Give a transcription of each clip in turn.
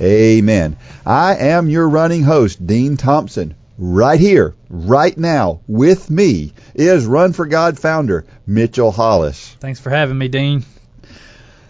Amen. I am your running host, Dean Thompson. Right here, right now, with me is Run for God founder, Mitchell Hollis. Thanks for having me, Dean.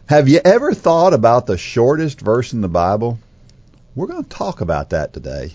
Have you ever thought about the shortest verse in the Bible? We're going to talk about that today.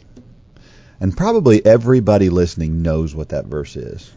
And probably everybody listening knows what that verse is.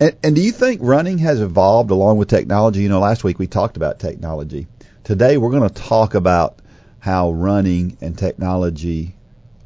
And, and, do you think running has evolved along with technology? You know, last week we talked about technology. Today we're going to talk about how running and technology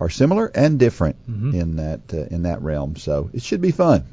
are similar and different mm-hmm. in that uh, in that realm. So it should be fun.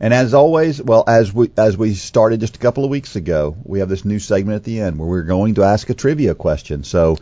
And as always, well, as we as we started just a couple of weeks ago, we have this new segment at the end where we're going to ask a trivia question. So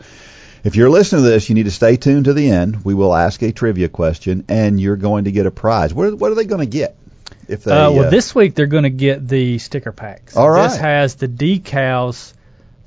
if you're listening to this, you need to stay tuned to the end. We will ask a trivia question, and you're going to get a prize. What, what are they going to get? If they, uh, well, uh, this week they're going to get the sticker packs. All right. This has the decals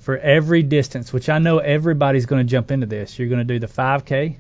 for every distance, which I know everybody's going to jump into this. You're going to do the 5K,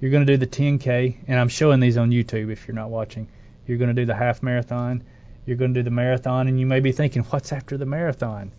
you're going to do the 10K, and I'm showing these on YouTube if you're not watching. You're going to do the half marathon, you're going to do the marathon, and you may be thinking, what's after the marathon?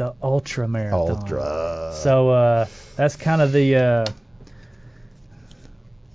the ultra marathon. Ultra. So uh, that's kind of the uh,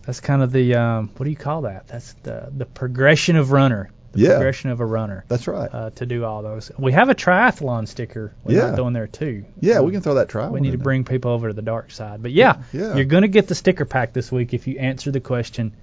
that's kind of the um, what do you call that? That's the the progression of runner. The yeah. progression of a runner. That's right. Uh, to do all those, we have a triathlon sticker. We're yeah. doing there too. Yeah, um, we can throw that triathlon. We need to bring people over to the dark side. But yeah, yeah. you're going to get the sticker pack this week if you answer the question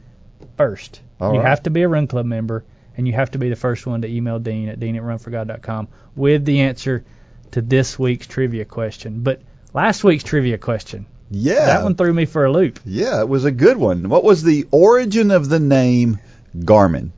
first. All you right. have to be a Run Club member, and you have to be the first one to email Dean at dean at runforgod.com with the answer to this week's trivia question. But last week's trivia question. Yeah. That one threw me for a loop. Yeah, it was a good one. What was the origin of the name Garmin?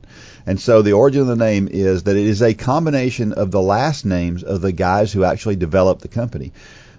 And so the origin of the name is that it is a combination of the last names of the guys who actually developed the company.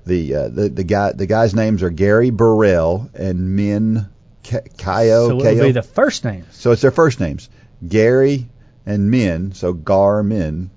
The uh, the the guy the guys' names are Gary Burrell and Min Kao. So it would be the first names. So it's their first names, Gary and Min. So Garmin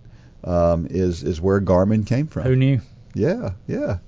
um, is is where Garmin came from. Who knew? Yeah, yeah.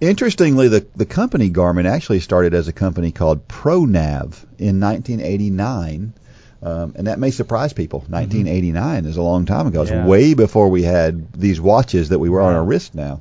Interestingly, the the company Garmin actually started as a company called ProNav in 1989. Um, and that may surprise people. 1989 mm-hmm. is a long time ago. It's yeah. way before we had these watches that we wear on our wrist now.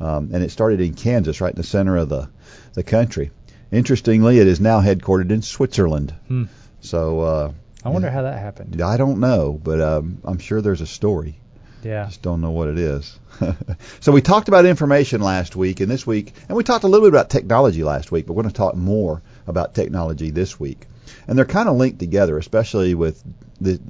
Um, and it started in Kansas, right in the center of the the country. Interestingly, it is now headquartered in Switzerland. Hmm. So uh, I wonder how that happened. I don't know, but um, I'm sure there's a story. Yeah. Just don't know what it is. so we talked about information last week and this week, and we talked a little bit about technology last week, but we're going to talk more about technology this week. And they're kind of linked together, especially with the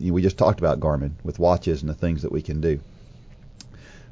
we just talked about Garmin with watches and the things that we can do.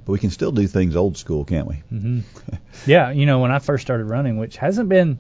But we can still do things old school, can't we? Mm-hmm. yeah, you know, when I first started running, which hasn't been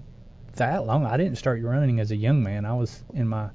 that long, I didn't start running as a young man. I was in my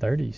30s,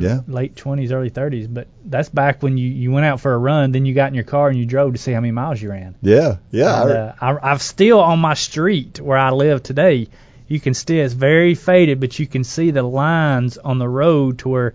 yeah. late 20s, early 30s. But that's back when you, you went out for a run, then you got in your car and you drove to see how many miles you ran. Yeah, yeah. And, uh, I, I've still on my street where I live today. You can still it's very faded, but you can see the lines on the road to where,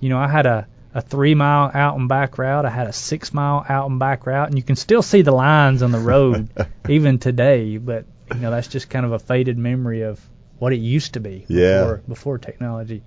you know, I had a a three mile out and back route. I had a six mile out and back route, and you can still see the lines on the road even today. But you know, that's just kind of a faded memory of what it used to be yeah. before, before technology.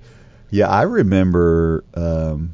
Yeah, I remember. Um,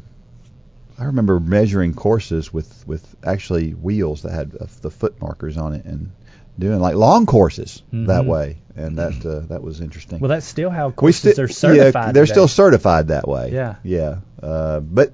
I remember measuring courses with with actually wheels that had uh, the foot markers on it and doing like long courses mm-hmm. that way, and that uh, that was interesting. Well, that's still how courses sti- are certified. Yeah, they're today. still certified that way. Yeah, yeah. Uh, but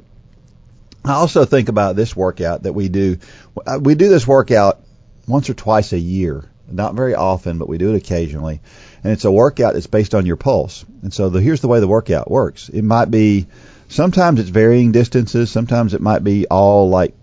I also think about this workout that we do. Uh, we do this workout once or twice a year, not very often, but we do it occasionally and it's a workout that's based on your pulse. And so the, here's the way the workout works. It might be sometimes it's varying distances, sometimes it might be all like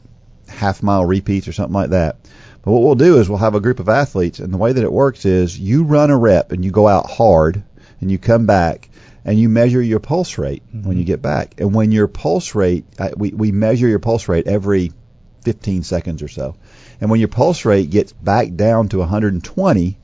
half mile repeats or something like that. But what we'll do is we'll have a group of athletes, and the way that it works is you run a rep and you go out hard, and you come back and you measure your pulse rate mm-hmm. when you get back. And when your pulse rate, uh, we we measure your pulse rate every 15 seconds or so. And when your pulse rate gets back down to 120,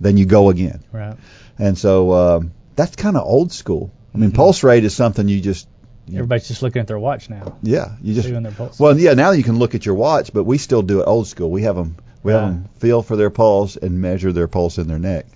then you go again. Right. And so um, that's kind of old school. I mean, Mhm. pulse rate is something you just Everybody's just looking at their watch now, yeah you just doing their pulse. well yeah now you can look at your watch, but we still do it old school. We have them we have them feel for their pulse and measure their pulse in their neck.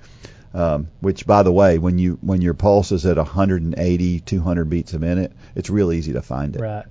Um, which, by the way, when you when your pulse is at 180, 200 beats a minute, it's real easy to find it. right.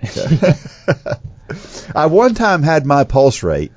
I one time had my pulse rate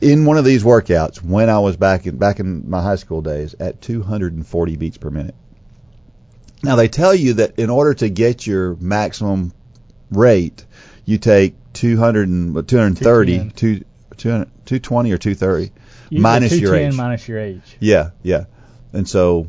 in one of these workouts when I was back in back in my high school days at 240 beats per minute. Now they tell you that in order to get your maximum rate, you take 200 and, what, 230, 210. two, 200, 220 or 230 Usually minus your age. minus your age. Yeah, yeah. And so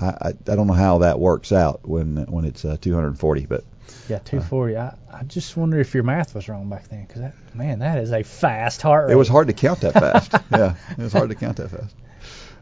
I, I I don't know how that works out when when it's uh, 240, but Yeah, 240. I, I just wonder if your math was wrong back then, because that man, that is a fast heart rate. It was hard to count that fast. yeah, it was hard to count that fast.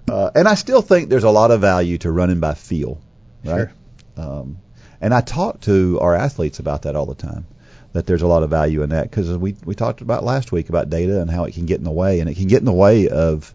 Uh, and I still think there's a lot of value to running by feel, right? Sure. Um, and I talk to our athletes about that all the time. That there's a lot of value in that because we we talked about last week about data and how it can get in the way, and it can get in the way of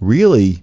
really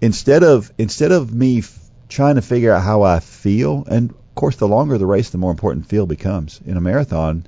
instead of instead of me f- trying to figure out how I feel, and of course the longer the race, the more important feel becomes. In a marathon,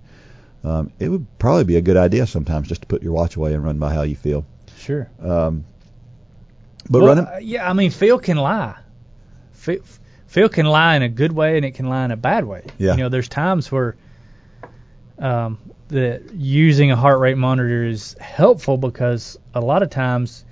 um, it would probably be a good idea sometimes just to put your watch away and run by how you feel. Sure. Um, but Well, running, uh, yeah, I mean, feel can lie. feel, feel can lie in a good way and it can lie in a bad way. Yeah. You know, there's times where um, that using a heart rate monitor is helpful because a lot of times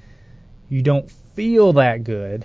you don't feel that good,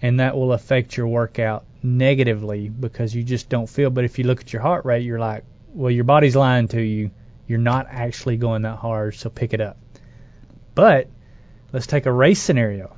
and that will affect your workout negatively because you just don't feel. But if you look at your heart rate, you're like, well, your body's lying to you. You're not actually going that hard, so pick it up. But let's take a race scenario,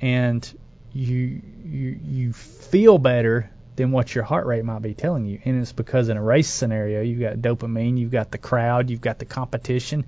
and you you you feel better than what your heart rate might be telling you, and it's because in a race scenario you've got dopamine, you've got the crowd, you've got the competition,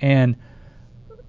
and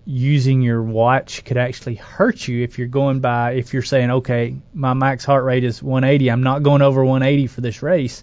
using your watch could actually hurt you if you're going by if you're saying okay my max heart rate is 180 I'm not going over 180 for this race.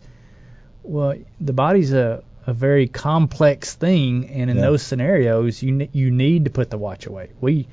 Well the body's a a very complex thing and in Yeah. those scenarios you you need to put the watch away. We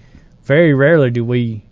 very rarely do we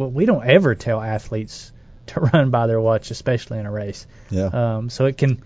well we don't ever tell athletes to run by their watch especially in a race yeah, um, so it can,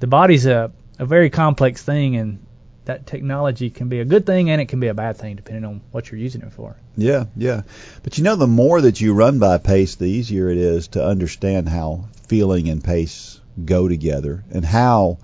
the body's a, a very complex thing, and that technology can be a good thing and it can be a bad thing depending on what you're using it for. yeah, yeah. But you know, the more that you run by pace, the easier it is to understand how feeling and pace go together, and how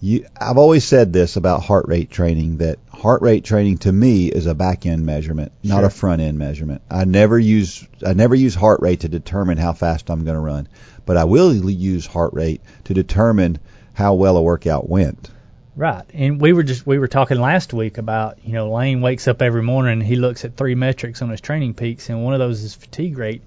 you. I've always said this about heart rate training that heart rate training to me is a back end measurement, not Sure. a front end measurement. I never use I never use heart rate to determine how fast I'm going to run, but I will use heart rate to determine how well a workout went. Right. And we were just we were talking last week about, you know, Lane wakes up every morning and he looks at three metrics on his TrainingPeaks and one of those is fatigue rate.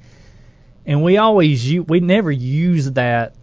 And we always we never use that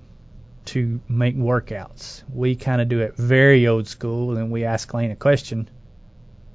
to make workouts. We kind of do it very old school and we ask Lane a question,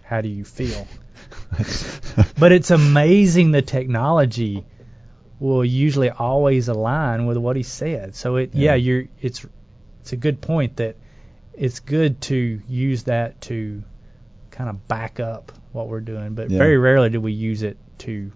how do you feel? But it's amazing the technology will usually always align with what he said. So it yeah, Yeah. you're it's it's a good point that it's good to use that to kind of back up what we're doing, but Yeah. very rarely do we use it to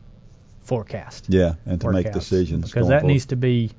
forecast yeah, and to make decisions because that forward. needs to be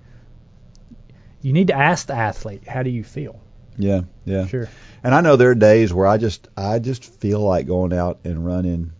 you need to ask the athlete, how do you feel? Yeah, yeah. Sure. And I know there are days where I just I just feel like going out and running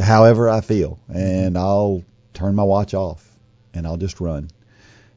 however I feel and mm-hmm. I'll turn my watch off and I'll just run.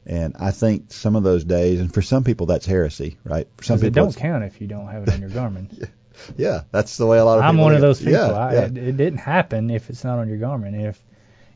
And I think some of those days and for some people that's heresy, right? For some 'Cause it people don't count if you don't have it on your Garmin. Yeah, that's the way a lot of people I'm one of those people. Yeah, I, yeah. It, it didn't happen if it's not on your Garmin. If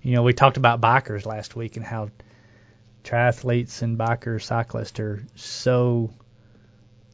you know, we talked about bikers last week and how triathletes and bikers, cyclists are so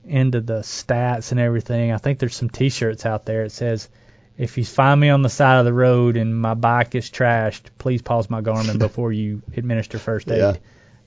into the stats and everything. I think there's some T-shirts out there. It says, "If you find me on the side of the road and my bike is trashed, please pause my Garmin before you administer first aid." Yeah.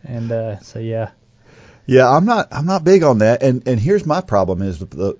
And uh, so yeah, Yeah, I'm not I'm not big on that. And and here's my problem is the, the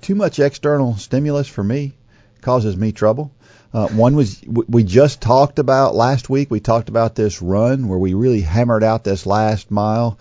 too much external stimulus for me causes me trouble. Uh, one was we just talked about last week. We talked about this run where we really hammered out this last mile,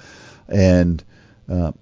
and uh,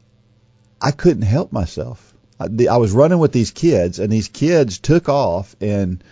I couldn't help myself. I, the, I was running with these kids, and these kids took off, and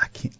I can't.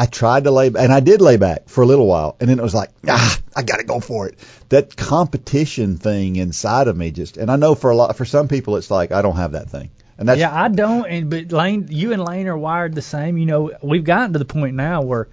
I tried to lay, and I did lay back for a little while, and then it was like, ah, I got to go for it. That competition thing inside of me just, and I know for a lot, for some people, it's like I don't have that thing, and that's yeah, I don't. And but Lane, you and Lane are wired the same. You know, we've gotten to the point now where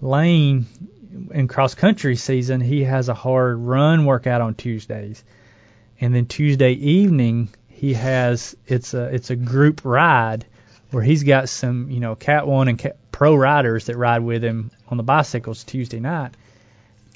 Lane in cross country season, he has a hard run workout on Tuesdays, and then Tuesday evening he has it's a it's a group ride where he's got some you know Cat One and Cat pro riders that ride with him on the bicycles Tuesday night.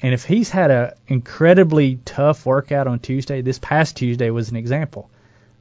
And if he's had a incredibly tough workout on Tuesday, this past Tuesday was an example,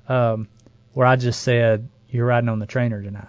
um, where I just said, "You're riding on the trainer tonight,"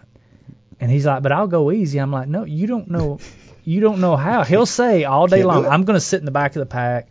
and he's like, "But I'll go easy." I'm like, "No, you don't know, you don't know how." He'll say all day long, "I'm going to sit in the back of the pack,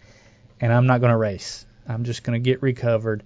and I'm not going to race. I'm just going to get recovered."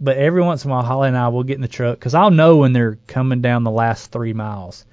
But every once in a while, Holly and I will get in the truck because I'll know when they're coming down the last three miles.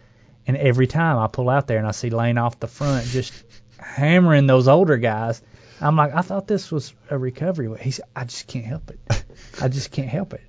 And every time I pull out there and I see Lane off the front just hammering those older guys, I'm like, I thought this was a recovery. way." He said, I just can't help it. I just can't help it.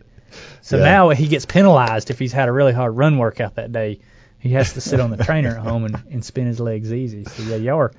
So Yeah. now he gets penalized if he's had a really hard run workout that day. He has to sit on the trainer at home and, and spin his legs easy. So yeah, y'all are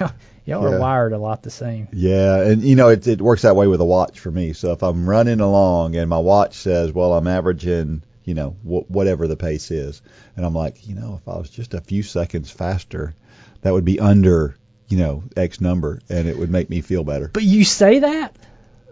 y'all, y'all Yeah. are wired a lot the same. Yeah, and you know it it works that way with a watch for me. So if I'm running along and my watch says, well, I'm averaging, you know, wh- whatever the pace is, and I'm like, you know, if I was just a few seconds faster, that would be under, you know, X number, and it would make me feel better. But you say that,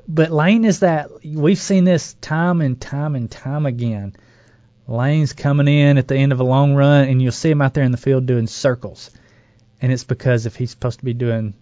but Lane is that. We've seen this time and time and time again. Lane's coming in at the end of a long run, and you'll see him out there in the field doing circles. And it's because if he's supposed to be doing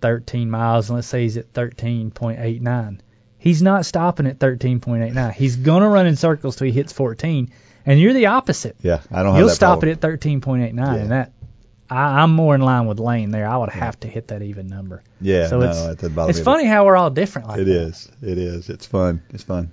13 miles, and let's say he's at 13.89, he's not stopping at 13.89. He's going to run in circles till he hits 14. And you're the opposite. Yeah, I don't have You'll that stop problem. it at 13.89, Yeah. and that I, I'm more in line with Lane there. I would have to hit that even number. Yeah, So no, it's it doesn't bother it's funny how we're all different like It that. is. It is. It's fun. It's fun.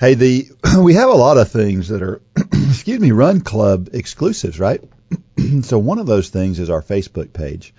Hey, the we have a lot of things that are, excuse me, Run Club exclusives, right? so one of those things is our Facebook page.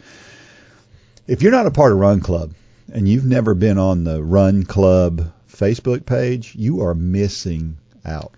If you're not a part of Run Club and you've never been on the Run Club Facebook page, you are missing out.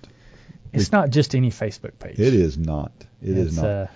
It's not just any Facebook page. It is not. It is it's, not. Uh,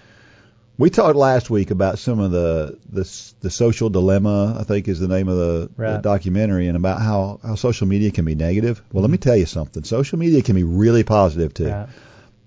We talked last week about some of the the the social dilemma. I think is the name of the, the documentary, and about how how social media can be negative. Well, let me tell you something. Social media can be really positive too, right.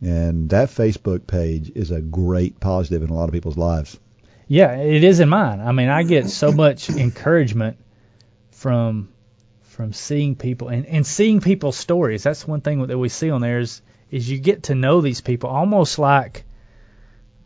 And that Facebook page is a great positive in a lot of people's lives. Yeah, it is in mine. I mean, I get so much encouragement from from seeing people and, and seeing people's stories. That's one thing that we see on there is is you get to know these people almost like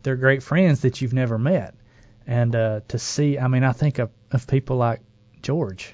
they're great friends that you've never met. And uh, to see, I mean, I think of, of people like George.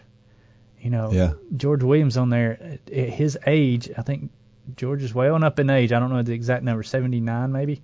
You know, Yeah. George Williams on there at at his age. I think George is way on up in age. I don't know the exact number, 79 maybe.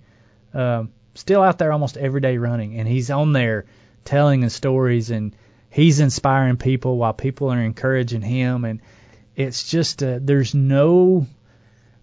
Um, still out there almost every day running, and he's on there telling his stories, and he's inspiring people while people are encouraging him, and it's just uh, there's no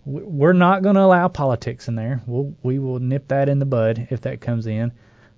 we're not going to allow politics in there. We'll, we will nip that in the bud if that comes in.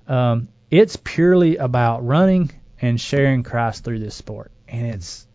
Um, it's purely about running and sharing Christ through this sport, and it's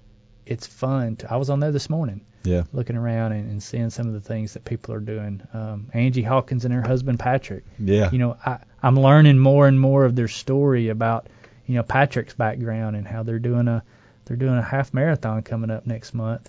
it's fun. I was on there this morning Yeah. looking around and, and seeing some of the things that people are doing. Um, Angie Hawkins and her husband Patrick. Yeah. You know, I, I'm learning more and more of their story about you know Patrick's background and how they're doing a they're doing a half marathon coming up next month,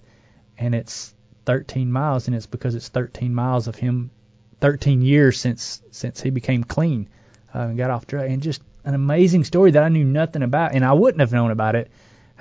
and it's 13 miles, and it's because it's 13 miles of him, 13 years since since he became clean uh, and got off drug, and just an amazing story that I knew nothing about, and I wouldn't have known about it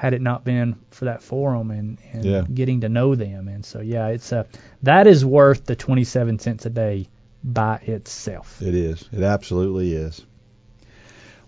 had it not been for that forum and, and Yeah. getting to know them. And so yeah, it's uh, that is worth the 27 cents a day by itself. It is. It absolutely is.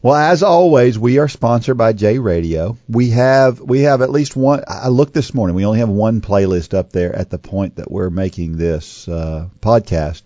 Well, as always, we are sponsored by J Radio. We have we have at least one. I looked this morning. We only have one playlist up there at the point that we're making this uh, podcast.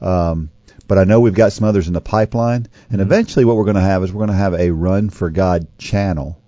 Um, but I know we've got some others in the pipeline, and eventually, what we're going to have is we're going to have a Run for God channel.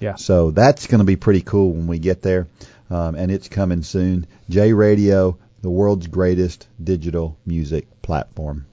Yeah. So that's going to be pretty cool when we get there, um, and it's coming soon. J Radio, the world's greatest digital music platform.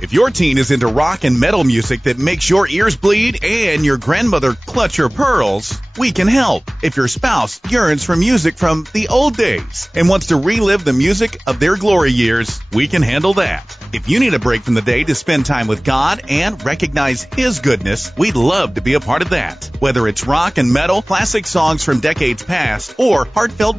If your teen is into rock and metal music that makes your ears bleed and your grandmother clutch her pearls, we can help. If your spouse yearns for music from the old days and wants to relive the music of their glory years, we can handle that. If you need a break from the day to spend time with God and recognize His goodness, we'd love to be a part of that. Whether it's rock and metal, classic songs from decades past, or heartfelt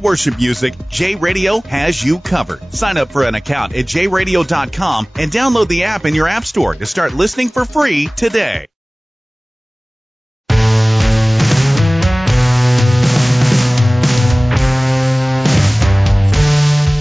worship music, J Radio has you covered. Sign up for an account at jradio.com and download the app in your app store to start listening for free today.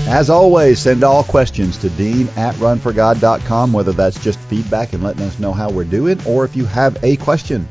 As always, send all questions to dean at runforgod.com, whether that's just feedback and letting us know how we're doing, or if you have a question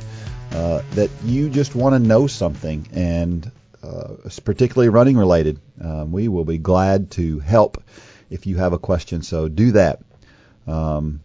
uh, that you just want to know something, and uh, particularly running related, um, we will be glad to help if you have a question. So do that. Um,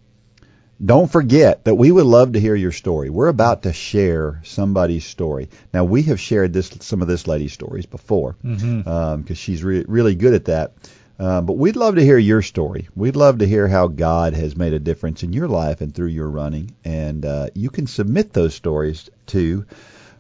don't forget that we would love to hear your story. We're about to share somebody's story. Now we have shared this some of this lady's stories before because Mm-hmm. um, she's re- really good at that. Uh, but we'd love to hear your story. We'd love to hear how God has made a difference in your life and through your running. And uh, you can submit those stories to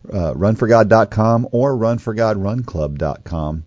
uh, runforgod.com or runforgodrunclub.com.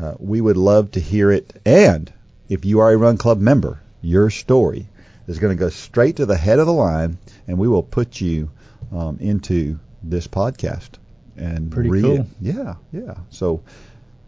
Uh, we would love to hear it. And if you are a Run Club member, your story is going to go straight to the head of the line, and we will put you um, into this podcast and Pretty read cool. it. Yeah, yeah. So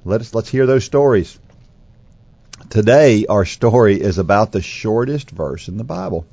let us let's hear those stories. Today, our story is about the shortest verse in the Bible,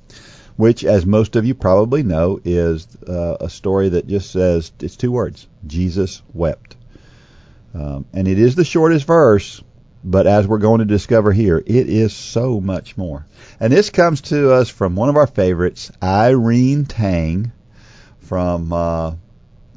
which, as most of you probably know, is uh, a story that just says it's two words: Jesus wept. Um, and it is the shortest verse, but as we're going to discover here, it is so much more. And this comes to us from one of our favorites, Irene Tang, from uh,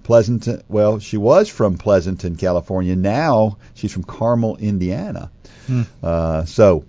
Pleasanton. Well, she was from Pleasanton, California. Now she's from Carmel, Indiana. Hmm. Uh, so,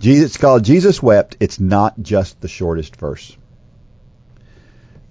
Jesus, it's called Jesus Wept. It's not just the shortest verse.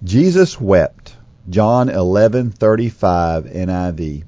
Jesus wept. John 11:35 NIV.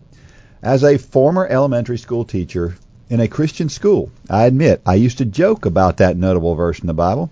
As a former elementary school teacher in a Christian school, I admit I used to joke about that notable verse in the Bible.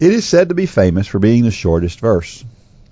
It is said to be famous for being the shortest verse.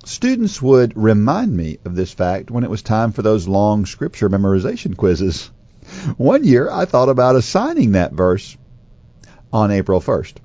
Students would remind me of this fact when it was time for those long scripture memorization quizzes. One year I thought about assigning that verse on April 1st.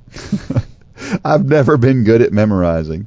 I've never been good at memorizing.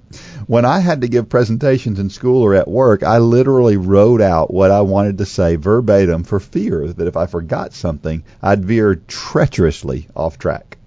When I had to give presentations in school or at work, I literally wrote out what I wanted to say verbatim for fear that if I forgot something, I'd veer treacherously off track.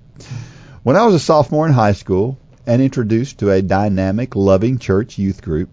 When I was a sophomore in high school and introduced to a dynamic, loving church youth group,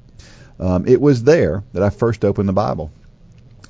um, it was there that I first opened the Bible.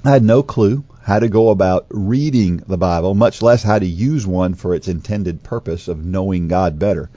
I had no clue how to go about reading the Bible, much less how to use one for its intended purpose of knowing God better.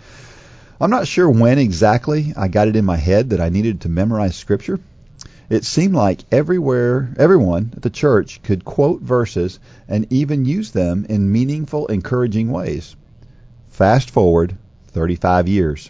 I'm not sure when exactly I got it in my head that I needed to memorize scripture. It seemed like everywhere everyone at the church could quote verses and even use them in meaningful, encouraging ways. Fast forward 35 years.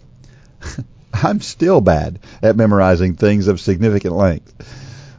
I'm still bad at memorizing things of significant length.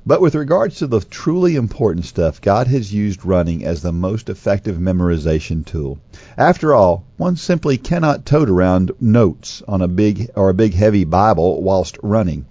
But with regards to the truly important stuff, God has used running as the most effective memorization tool. After all, one simply cannot tote around notes on a big or a big heavy Bible whilst running.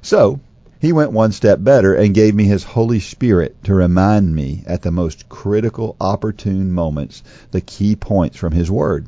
So, he went one step better and gave me his Holy Spirit to remind me at the most critical opportune moments the key points from his word.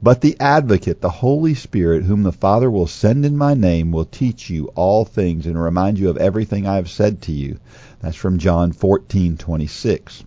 But the advocate, the Holy Spirit, whom the Father will send in my name, will teach you all things and remind you of everything I have said to you. That's from John 14:26.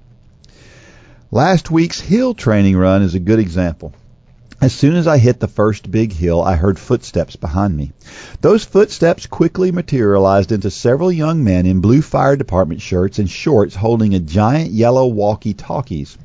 Last week's hill training run is a good example. As soon as I hit the first big hill, I heard footsteps behind me. Those footsteps quickly materialized into several young men in blue fire department shirts and shorts holding a giant yellow walkie-talkies.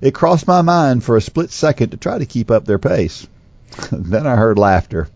It crossed my mind for a split second to try to keep up their pace. then I heard laughter.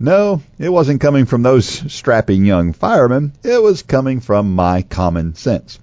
No, it wasn't coming from those strapping young firemen. It was coming from my common sense.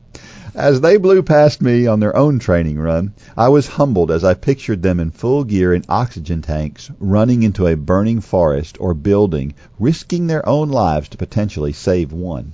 As they blew past me on their own training run, I was humbled as I pictured them in full gear in oxygen tanks, running into a burning forest or building, risking their own lives to potentially save one.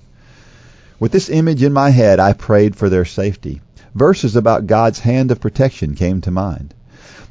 With this image in my head, I prayed for their safety. Verses about God's hand of protection came to mind.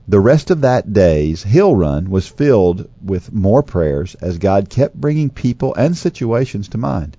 The rest of that day's hill run was filled with more prayers as God kept bringing people and situations to mind.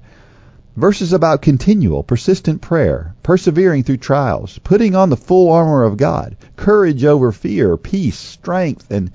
Verses about continual, persistent prayer, persevering through trials, putting on the full armor of God, courage over fear, peace, strength, and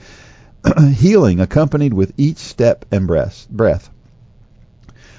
healing accompanied with each step and breath.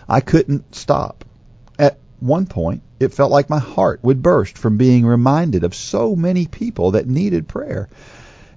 I couldn't stop. At one point, it felt like my heart would burst from being reminded of so many people that needed prayer.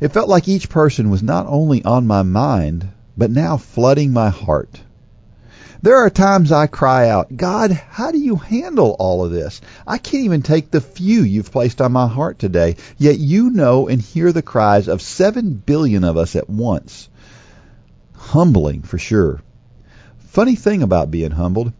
It felt like each person was not only on my mind, but now flooding my heart. There are times I cry out, God, how do you handle all of this? I can't even take the few you've placed on my heart today, yet you know and hear the cries of seven billion of us at once. Humbling for sure. Funny thing about being humbled,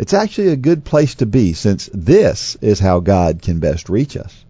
it's actually a good place to be since this is how God can best reach us.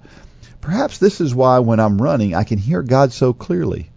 Perhaps this is why when I'm running, I can hear God so clearly.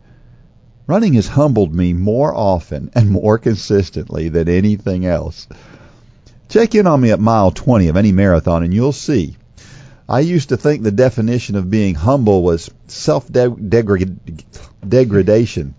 Running has humbled me more often and more consistently than anything else. Check in on me at mile 20 of any marathon and you'll see. I used to think the definition of being humble was self-degradation.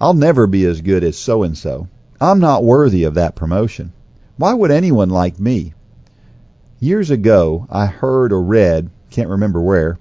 I'll never be as good as so and so. I'm not worthy of that promotion. Why would anyone like me? Years ago, I heard or read, can't remember where,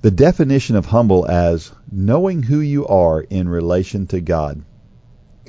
the definition of humble as knowing who you are in relation to God.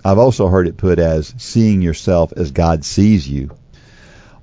I've also heard it put as seeing yourself as God sees you.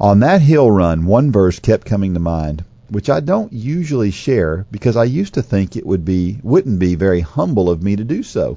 On that hill run, one verse kept coming to mind, which I don't usually share because I used to think it would be wouldn't be very humble of me to do so.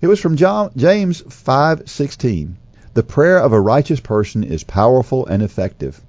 It was from John, James 5:16. The prayer of a righteous person is powerful and effective.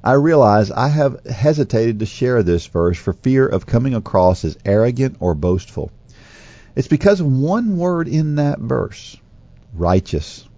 I realize I have hesitated to share this verse for fear of coming across as arrogant or boastful. It's because of one word in that verse, righteous.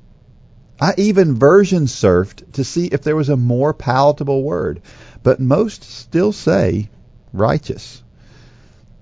I even version surfed to see if there was a more palatable word, but most still say righteous.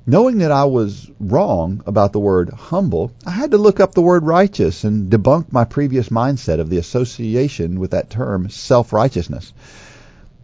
Knowing that I was wrong about the word humble, I had to look up the word righteous and debunk my previous mindset of the association with that term self-righteousness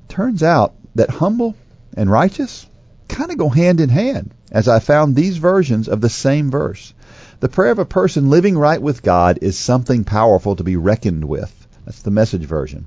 turns out that humble and righteous kind of go hand in hand, as I found these versions of the same verse. The prayer of a person living right with God is something powerful to be reckoned with. That's the message version.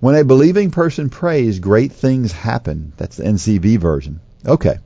When a believing person prays, great things happen. That's the NCV version. Okay.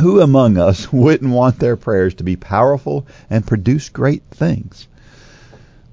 Who among us wouldn't want their prayers to be powerful and produce great things?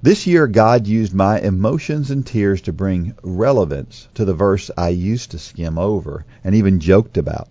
This year, God used my emotions and tears to bring relevance to the verse I used to skim over and even joked about.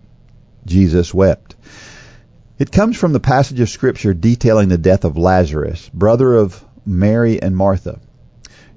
Jesus wept. It comes from the passage of Scripture detailing the death of Lazarus, brother of Mary and Martha.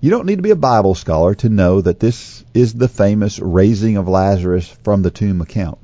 You don't need to be a Bible scholar to know that this is the famous raising of Lazarus from the tomb account.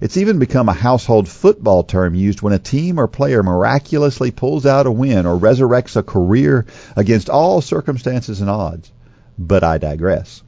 It's even become a household football term used when a team or player miraculously pulls out a win or resurrects a career against all circumstances and odds. But I digress.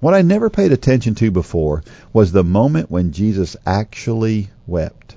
What I never paid attention to before was the moment when Jesus actually wept.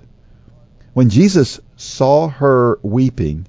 When Jesus saw her weeping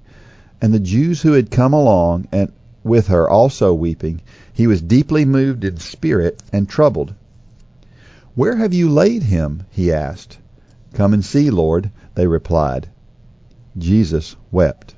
and the Jews who had come along and with her also weeping, he was deeply moved in spirit and troubled. Where have you laid him? he asked. Come and see, Lord, they replied. Jesus wept.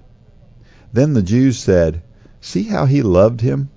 Then the Jews said, See how he loved him?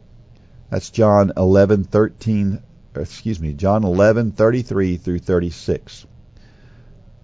That's John 11:13 excuse me, John 11:33 through 36.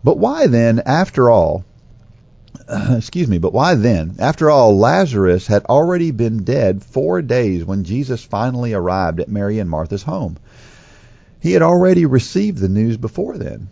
But why then, after all, excuse me, but why then? After all, Lazarus had already been dead 4 days when Jesus finally arrived at Mary and Martha's home. He had already received the news before then.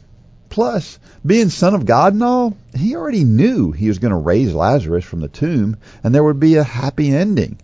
Plus, being Son of God and all, he already knew he was going to raise Lazarus from the tomb and there would be a happy ending.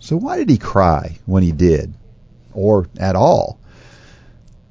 So why did he cry when he did? Or at all?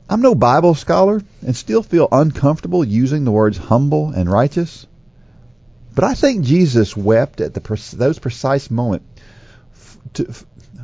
I'm no Bible scholar and still feel uncomfortable using the words humble and righteous. But I think Jesus wept at the, those precise moments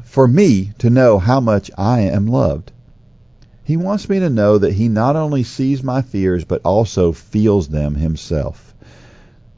for me to know how much I am loved. He wants me to know that he not only sees my fears, but also feels them himself.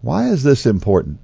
Why is this important?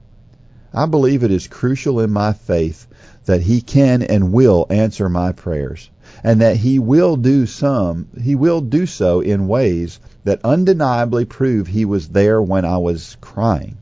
I believe it is crucial in my faith that he can and will answer my prayers. and that he will do some, he will do so in ways that undeniably prove he was there when I was crying.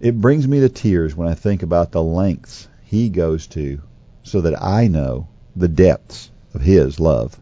It brings me to tears when I think about the lengths he goes to so that I know the depths of his love.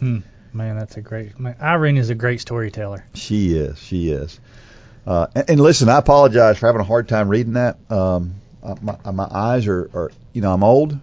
Hmm. Man, that's a great. Man, Irene is a great storyteller. She is. She is. Uh, and, and listen, I apologize for having a hard time reading that. Um, uh, my, uh, my eyes are, are, you know, I'm old,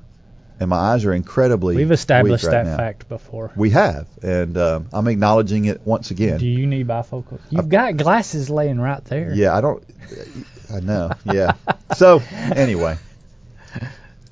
and my eyes are incredibly. We've established right that now. fact before. We have, and um, I'm acknowledging it once again. Do you need bifocals? You've got glasses laying right there. Yeah, I don't. I know. Yeah. so anyway,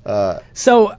uh, So,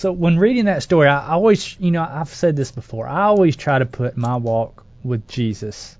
so when reading that story, I always, you know, I've said this before. I always try to put my walk with Jesus.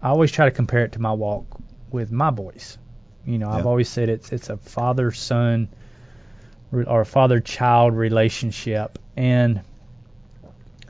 I always try to compare it to my walk with my boys. You know, I've always said it's it's a father son or a father child relationship, and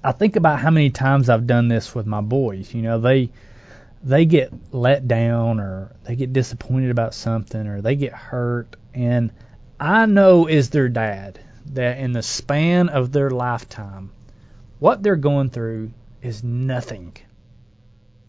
I think about how many times I've done this with my boys. You know, they they get let down or they get disappointed about something or they get hurt and I know as their dad that in the span of their lifetime what they're going through is nothing.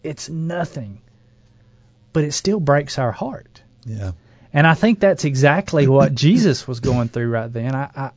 It's nothing. But it still breaks our heart. yeah, And I think that's exactly what Jesus was going through right then. I, I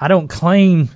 I don't claim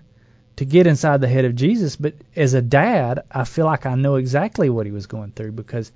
to get inside the head of Jesus, but as a dad, I feel like I know exactly what he was going through because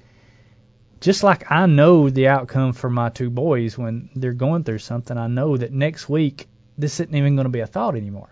just like I know the outcome for my two boys when they're going through something, I know that next week this isn't even going to be a thought anymore.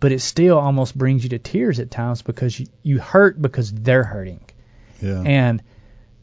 But it still almost brings you to tears at times because you, you hurt because they're hurting. yeah, And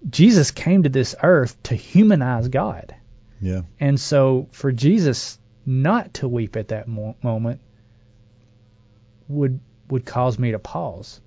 Jesus came to this earth to humanize God. yeah, And so for Jesus not to weep at that mo- moment would would cause me to pause.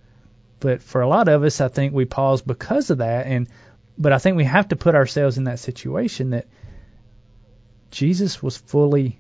But for a lot of us, I think we pause because of that. And but I think we have to put ourselves in that situation that Jesus was fully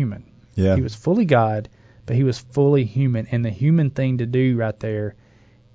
human. yeah. He was fully God, but he was fully human. And the human thing to do right there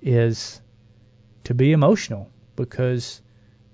is to be emotional because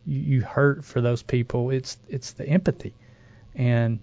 you, you hurt for those people. It's it's the empathy, and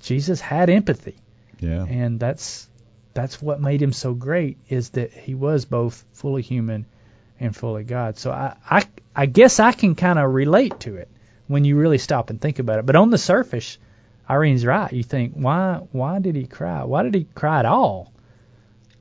Jesus had empathy, yeah. and that's that's what made him so great is that he was both fully human and fully God. So I I, I guess I can kind of relate to it when you really stop and think about it. But on the surface, Irene's right. You think why why did he cry? Why did he cry at all?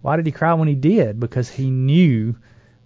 Why did he cry when he did? Because he knew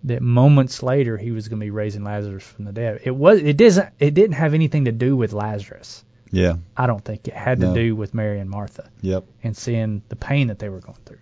that moments later he was going to be raising Lazarus from the dead. It was it doesn't it didn't have anything to do with Lazarus. Yeah. I don't think it had to do with Mary and Martha Yep. and seeing the pain that they were going through.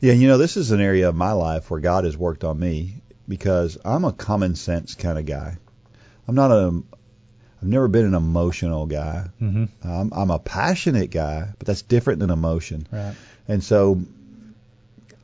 Yeah, you know, this is an area of my life where God has worked on me because I'm a common sense kind of guy. I'm not a I've never been an emotional guy. Mhm. I'm, I'm a passionate guy, but that's different than emotion. Right. And so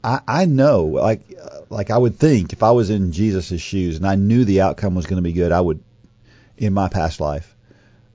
I I know like like I would think if I was in Jesus' shoes and I knew the outcome was going to be good, I would in my past life,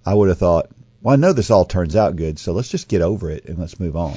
I would have thought, well, I know this all turns out good, so let's just get over it and let's move on.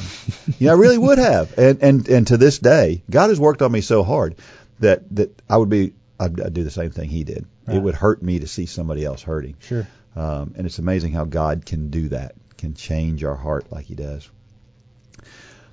you know, I really would have. And and and to this day, God has worked on me so hard that that I would be I'd, I'd do the same thing He did. It would hurt me to see somebody else hurting. Sure. Um, and it's amazing how God can do that, can change our heart like He does.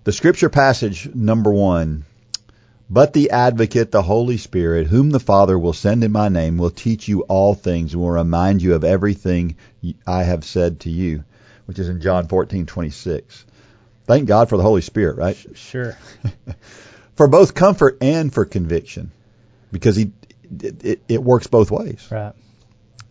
The scripture passage number one. But the advocate, the Holy Spirit, whom the Father will send in my name, will teach you all things and will remind you of everything I have said to you, which is in John 14:26. Thank God for the Holy Spirit, right? Sure. For both comfort and for conviction, because he it, it, it works both ways. Right.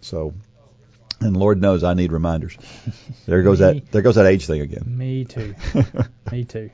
So, and Lord knows I need reminders. There goes Me. that there goes that age thing again. Me too. Me too.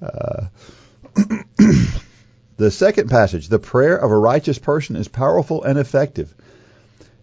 The second passage, the prayer of a righteous person is powerful and effective.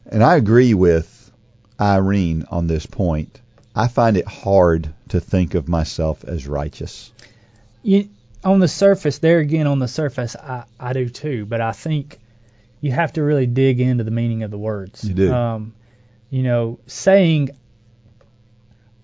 And I agree with Irene on this point. I find it hard to think of myself as righteous. You, on the surface, there again, on the surface, I, I do too. But I think you have to really dig into the meaning of the words. You do. Um, you know, saying.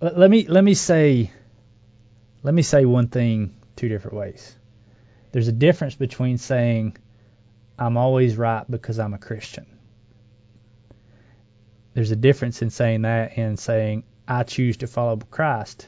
Let, let me let me say. Let me say one thing two different ways. There's a difference between saying, "I'm always right because I'm a Christian." There's a difference in saying that and saying, "I choose to follow Christ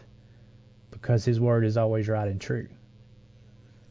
because His word is always right and true."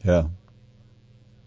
Yeah.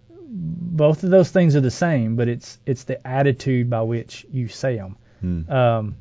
Both of those things are the same, but it's it's the attitude by which you say them. Hmm. Um,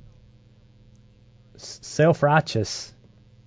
self righteous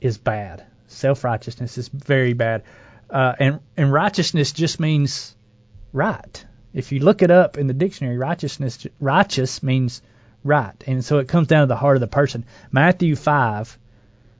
is bad. Self righteousness is very bad, uh, and and righteousness just means right. If you look it up in the dictionary, righteousness righteous means right, and so it comes down to the heart of the person. Matthew five,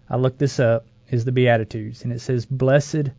I looked this up, is the Beatitudes, and it says, "Blessed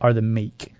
are the meek,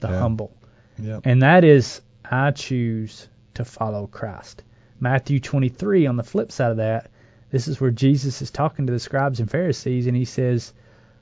the Yeah. humble." Yeah. And that is, I choose to follow Christ. Matthew 23, on the flip side of that, this is where Jesus is talking to the scribes and Pharisees, and he says,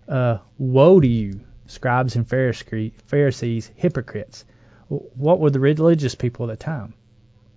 uh, Woe to you, scribes and Pharisees, hypocrites. What were the religious people at the time?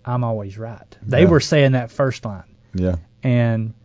I'm always right. They Yeah. were saying that first line. Yeah. And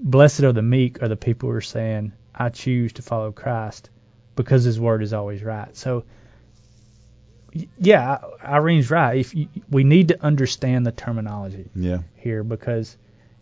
blessed are the meek are the people who are saying, I choose to follow Christ because his word is always right. So, yeah, Irene's right. If you, we need to understand the terminology Yeah. here because,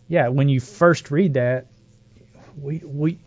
yeah, when you first read that, we we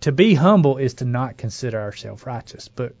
to be humble is to not consider ourselves righteous, but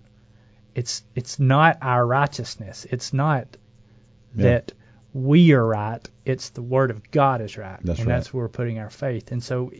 it's it's not our righteousness. It's not Yeah. that we are right. It's the word of God is right, That's and right. that's where we're putting our faith. And so,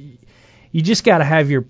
you just got to have your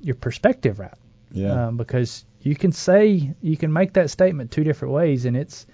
your perspective right Yeah. um, because you can say you can make that statement two different ways, and it's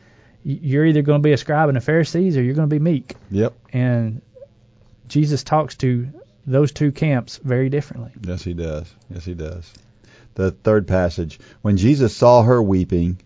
you're either going to be a scribe and a Pharisees, or you're going to be meek. yep. And Jesus talks to those two camps very differently. Yes, he does. Yes, he does. The third passage. When Jesus saw her weeping,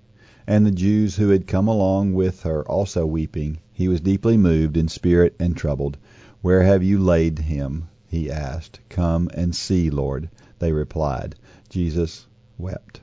and the Jews who had come along with her also weeping, he was deeply moved in spirit and troubled. Where have you laid him? He asked. Come and see, Lord. They replied. Jesus wept.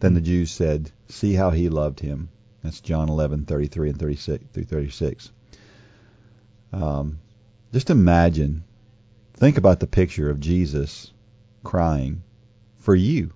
Then the Jews said, See how he loved him. That's John 11:33 and 36 through 36. Um, just imagine think about the picture of Jesus crying for you.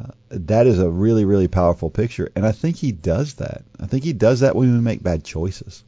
Uh, that is a really, really powerful picture, and I think he does that. I think he does that when we make bad choices.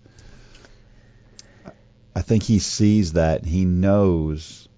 I think he sees that. He knows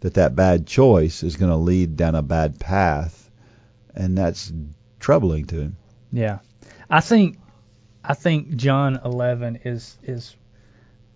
that that bad choice is going to lead down a bad path, and that's troubling to him. Yeah, I think I think John 11 is is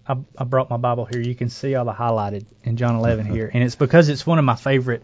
I, I brought my Bible here. You can see all the highlighted in John 11 here, and it's because it's one of my favorite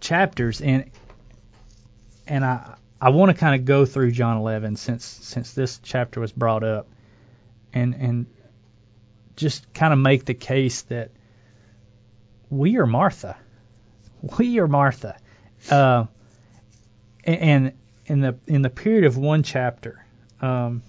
chapters, and and I I want to kind of go through John 11 since since this chapter was brought up, and and just kind of make the case that we are Martha, we are Martha, uh, and in the in the period of one chapter, um,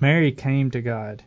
Mary came to God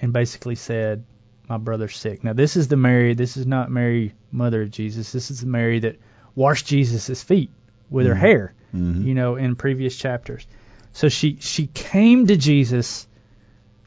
and basically said, "My brother's sick." Now this is the Mary. This is not Mary, mother of Jesus. This is the Mary that washed Jesus' feet with her hair. Mhm. You know, in previous chapters. So she she came to Jesus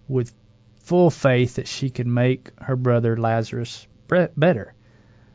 with full faith that she could make her brother Lazarus better.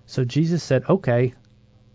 So Jesus said, "Okay,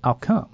I'll come."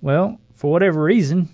Well, for whatever reason,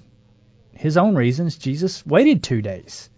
his own reasons, Jesus waited two days.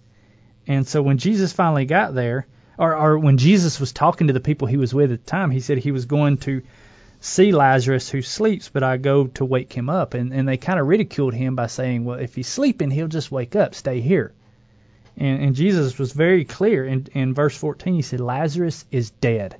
And so when Jesus finally got there, or, or when Jesus was talking to the people he was with at the time, he said he was going to see Lazarus who sleeps, but I go to wake him up. And, and they kind of ridiculed him by saying, well, if he's sleeping, he'll just wake up, stay here. And, and Jesus was very clear in, in verse 14. He said, Lazarus is dead.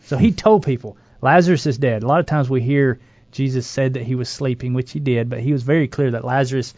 So he told people, Lazarus is dead. A lot of times we hear Jesus said that he was sleeping, which he did, but he was very clear that Lazarus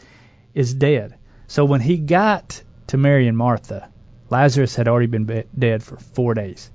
is dead. So when he got to Mary and Martha, Lazarus had already been be- dead for four days.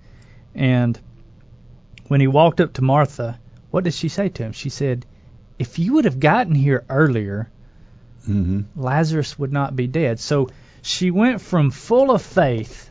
And when he walked up to Martha, what did she say to him? She said, If you would have gotten here earlier, Mm-hmm. Lazarus would not be dead. So she went from full of faith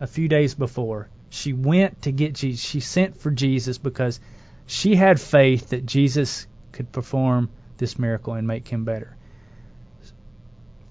a few days before. She went to get Jesus. She sent for Jesus because she had faith that Jesus could perform this miracle and make him better.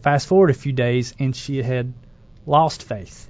Fast forward a few days, and she had lost faith.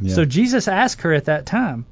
Yeah. So Jesus asked her at that time.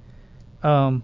Um,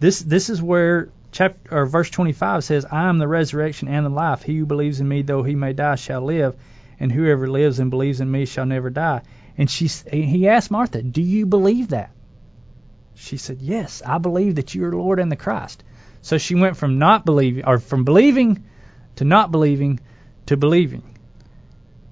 this this is where chapter or verse 25 says, "I am the resurrection and the life. He who believes in me, though he may die, shall live, and whoever lives and believes in me shall never die." And she he asked Martha, "Do you believe that?" She said, "Yes, I believe that you are Lord and the Christ." So she went from not believing, or from believing to not believing to believing.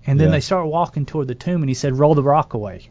And then Yeah. they start walking toward the tomb, and he said, Roll the rock away.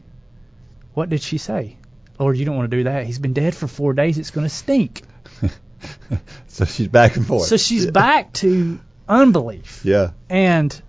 What did she say? Lord, you don't want to do that. He's been dead for four days. It's going to stink. so she's back and forth. So she's yeah. back to unbelief. Yeah. And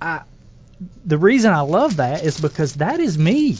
I, the reason I love that is because that is me.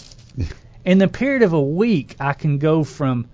In the period of a week, I can go from,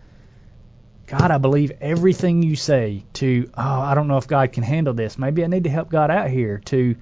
God, I believe everything you say, to, oh, I don't know if God can handle this. Maybe I need to help God out here, to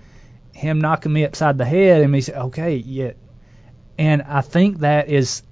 Him knocking me upside the head and me say, okay, yeah. And I think that is,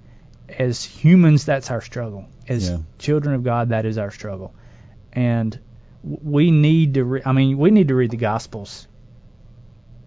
as humans, that's our struggle. As Yeah. children of God, that is our struggle. And we need to, re- I mean, we need to read the Gospels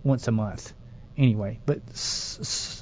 once a month anyway. But s- s-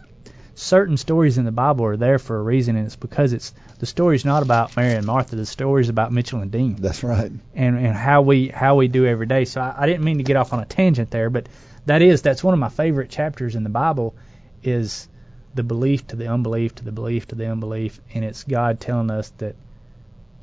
certain stories in the Bible are there for a reason, and it's because it's the story's not about Mary and Martha. The story's about Mitchell and Dean That's right. and and how we how we do every day. So I, I didn't mean to get off on a tangent there, but that is that's one of my favorite chapters in the Bible is the belief to the unbelief to the belief to the unbelief, and it's God telling us that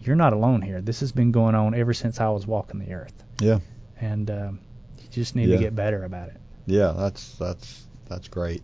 you're not alone here. This has been going on ever since I was walking the earth, Yeah. and um, you just need Yeah. to get better about it. Yeah, that's that's that's great.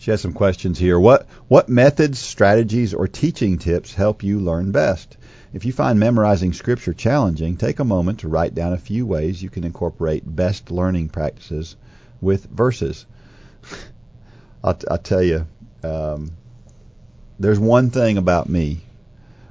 She has some questions here. What what methods, strategies, or teaching tips help you learn best? If you find memorizing scripture challenging, take a moment to write down a few ways you can incorporate best learning practices with verses. I'll, I'll tell you, um, there's one thing about me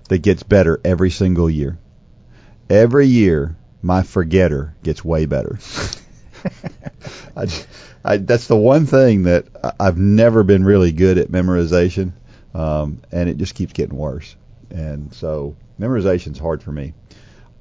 that gets better every single year. Every year, my forgetter gets way better. I, I- that's the one thing that I've never been really good at memorization, um, and it just keeps getting worse. And so memorization's hard for me.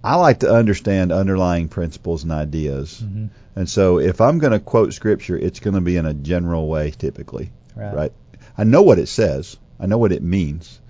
I like to understand underlying principles and ideas, Mm-hmm. and so if I'm going to quote scripture, it's going to be in a general way, typically. Right. Right. I know what it says. I know what it means,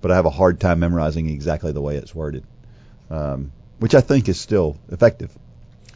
but I have a hard time memorizing exactly the way it's worded, um, which I think is still effective.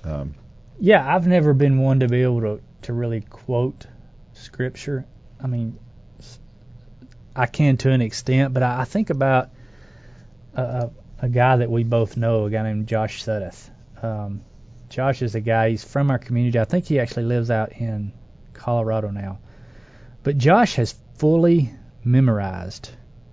Um, Yeah, I've never been one to be able to to really quote scripture. I mean, I can to an extent, but I, I think about a, a, guy that we both know, a guy named Josh Suddeth. Um, Josh is a guy. He's from our community. I think he actually lives out in Colorado now. But Josh has fully memorized,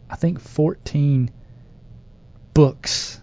I think, 14 books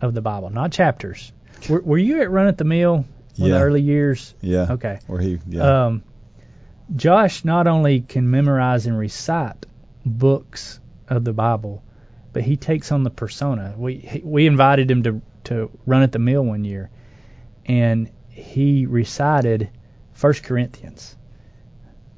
of the Bible, not chapters. Were, were you at Run at the Mill in Yeah. the early years? yeah. Okay. Where he, yeah. Um, Josh not only can memorize and recite books of the Bible, but he takes on the persona. We he, we invited him to to run at the mill one year, and he recited First Corinthians.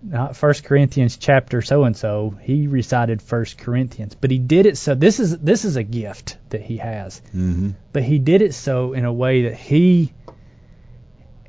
Not First Corinthians chapter so and so. He recited First Corinthians, but he did it so. This is this is a gift that he has Mm-hmm. but he did it so in a way that he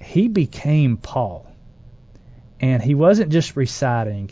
he became Paul. And he wasn't just reciting,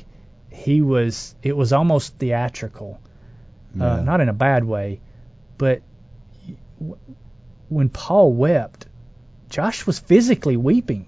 he was it was almost theatrical. Uh, not in a bad way, but when Paul wept, Josh was physically weeping,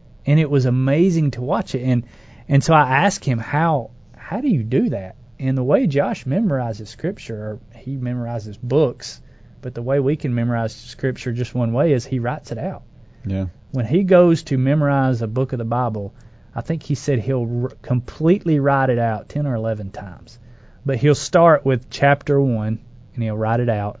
and it was amazing to watch it. And and so I asked him how how do you do that? And the way Josh memorizes scripture, or he memorizes books, but the way we can memorize scripture just one way is he writes it out. Yeah. When he goes to memorize a book of the Bible, I think he said he'll r- completely write it out 10 or 11 times. But he'll start with chapter 1 and he'll write it out.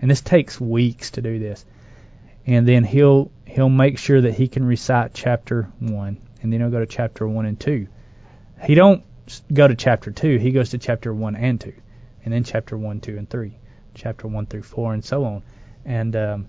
And this takes weeks to do this. And then he'll he'll make sure that he can recite chapter 1 and then he'll go to chapter 1 and 2. He don't go to chapter 2, he goes to chapter 1 and 2. And then chapter 1, 2 and 3, chapter 1 through 4 and so on. And um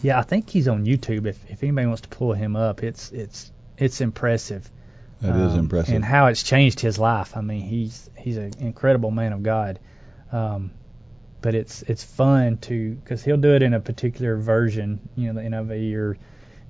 yeah, I think he's on YouTube. If if anybody wants to pull him up, it's it's it's impressive. That is um, impressive. And how it's changed his life. I mean, he's he's an incredible man of God. Um, but it's it's fun to because he'll do it in a particular version, you know, the NIV or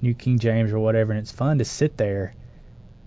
New King James or whatever, and it's fun to sit there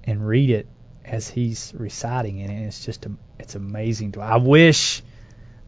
and read it as he's reciting it, and it's just a, it's amazing. To I wish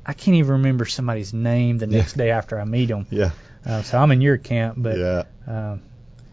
I can't even remember somebody's name the Yeah. next day after I meet him. yeah. Uh, so I'm in your camp, but yeah. um,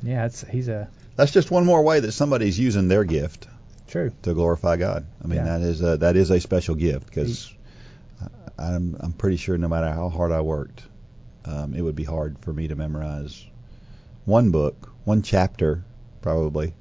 yeah, it's he's a That's just one more way that somebody's using their gift true. to glorify God. I mean, Yeah. that is a, that is a special gift because I'm I'm pretty sure no matter how hard I worked, Um, it would be hard for me to memorize one book, one chapter, probably.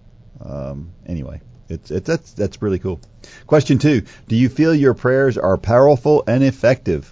Um, anyway, it's it's that's that's really cool. Question two: Do you feel your prayers are powerful and effective?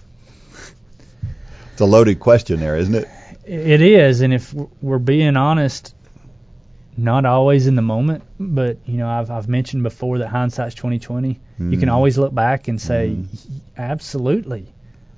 It's a loaded question, there, isn't it? It is, and if we're being honest, not always in the moment, but you know, I've I've mentioned before that hindsight's 2020. You can Mm. always look back and say, Mhm. absolutely,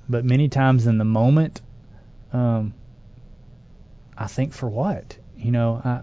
but many times in the moment, um, I think for what? You know, I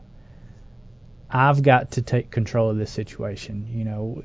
I've got to take control of this situation. You know,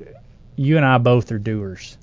you and I both are doers.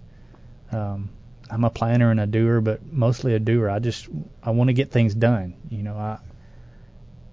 Um, I'm a planner and a doer, but mostly a doer. I just I want to get things done. You know, I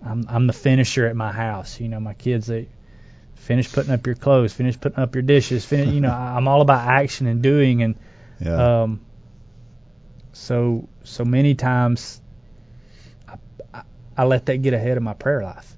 I'm I'm the finisher at my house. You know, my kids they finish putting up your clothes, finish putting up your dishes, finish. You know, I'm all about action and doing, and Yeah. um, so so many times I, I, I let that get ahead of my prayer life,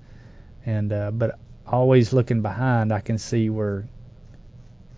and uh, but always looking behind, I can see where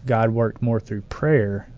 God worked more through prayer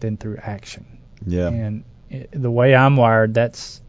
than through action. Yeah. And it, the way I'm wired, that's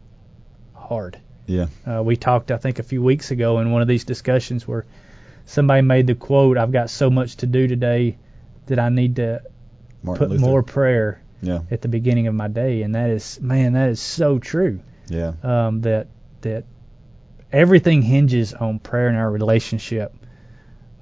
hard. Yeah. Uh, we talked, I think, a few weeks ago in one of these discussions where somebody made the quote, "I've got so much to do today that I need to Martin put Luther. more prayer Yeah. at the beginning of my day," and that is, man, that is so true. Yeah. Um, that that everything hinges on prayer and our relationship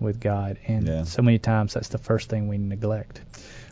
with God, and Yeah. so many times that's the first thing we neglect.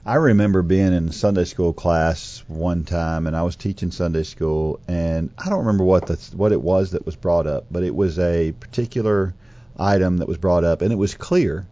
I remember being in Sunday school class one time, and I was teaching Sunday school, and I don't remember what the what it was that was brought up, but it was a particular item that was brought up, and it was clear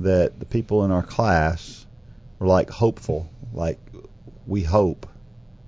that the people in our class were like hopeful, like we hope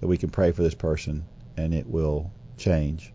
that we can pray for this person and it will change.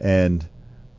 And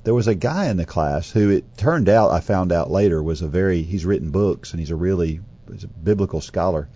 there was a guy in the class who it turned out I found out later was a very he's written books and he's a really he's a biblical scholar.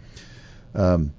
Um,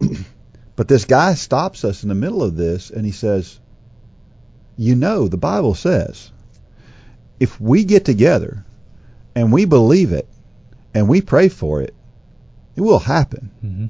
but this guy stops us in the middle of this and he says, "You know, the Bible says if we get together and we believe it and we pray for it, it will happen. Mm-hmm.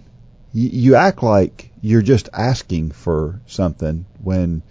You, you act like you're just asking for something when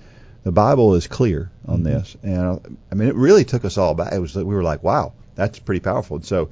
the Bible is clear on Mhm. this. And uh, I mean, it really took us all back. It was we were like, wow, that's pretty powerful. And so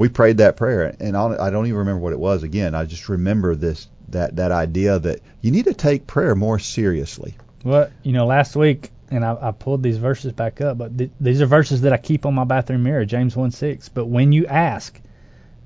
we prayed that prayer, and I don't even remember what it was. Again, I just remember this that that idea that you need to take prayer more seriously. Well, you know, last week, and I, I pulled these verses back up, but th- these are verses that I keep on my bathroom mirror, James 1 6. But when you ask,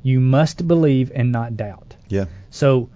you must believe and not doubt. Yeah. So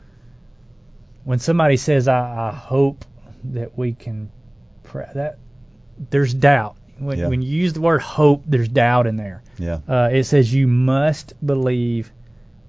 when somebody says, I, I hope that we can pray, that there's doubt. When, Yeah. when you use the word hope, there's doubt in there. Yeah. Uh, it says you must believe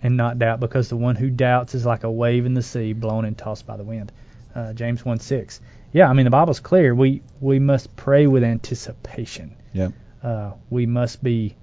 and not doubt because the one who doubts is like a wave in the sea blown and tossed by the wind. Uh, James 1 6. Yeah, I mean, the Bible's clear. We, we must pray with anticipation. Yeah. Uh, we must be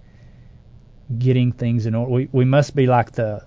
getting things in order. We, we must be like the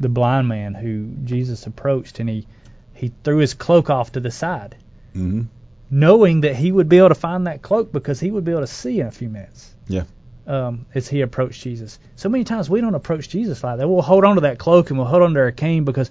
the blind man who Jesus approached and he, he threw his cloak off to the side, hmm knowing that he would be able to find that cloak because he would be able to see in a few minutes Yeah. um, as he approached Jesus. So many times we don't approach Jesus like that. We'll hold on to that cloak and we'll hold on to our cane because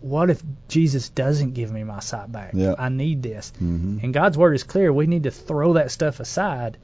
what if Jesus doesn't give me my sight back? Yeah. I need this. hmm And God's word is clear. We need to throw that stuff aside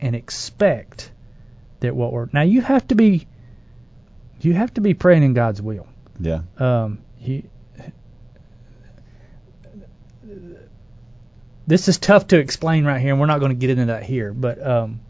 and expect that what we're now you have to be you have to be praying in God's will. Yeah. Um, you, this is tough to explain right here, and we're not going to get into that here. But um,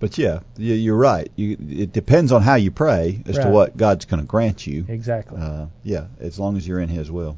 But yeah, you- you're right. You, it depends on how you pray as to what God's going to grant you. exactly. Uh, yeah, as long as you're in His will.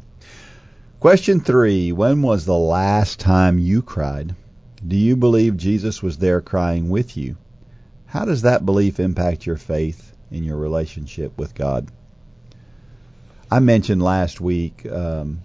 Question three: When was the last time you cried? Do you believe Jesus was there crying with you? How does that belief impact your faith in your relationship with God? I mentioned last week um,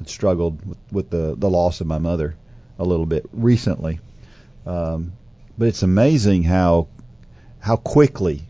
I struggled with, with the the loss of my mother a little bit recently, um, but it's amazing how how quickly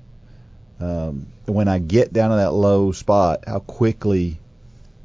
um, when I get down to that low spot, how quickly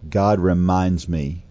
God reminds me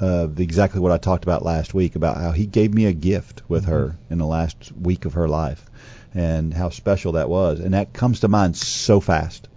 of exactly what I talked about last week about how He gave me a gift with her in the last week of her life, and how special that was, and that comes to mind so fast,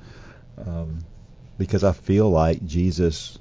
um, because I feel like Jesus.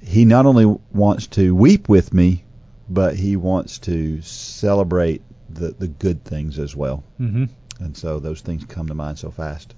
He not only wants to weep with me, but He wants to celebrate the the good things as well. Mm-hmm. And so those things come to mind so fast.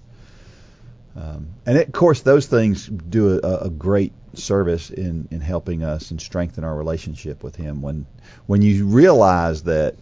Um, and it, of course, those things do a, a great service in, in helping us and strengthen our relationship with Him. When when you realize that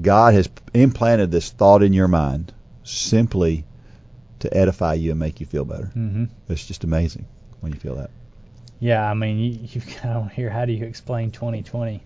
God has implanted this thought in your mind simply to edify you and make you feel better, Mm-hmm. it's just amazing when you feel that. Yeah, I mean, you, you kind of hear how do you explain 2020?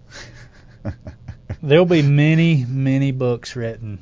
There'll be many, many books written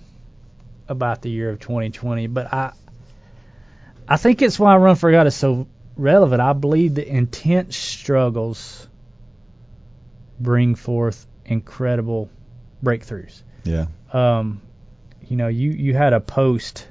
about the year of 2020, but I, I think it's why Run for God is so relevant. I believe the intense struggles bring forth incredible breakthroughs. Yeah. Um, you know, you you had a post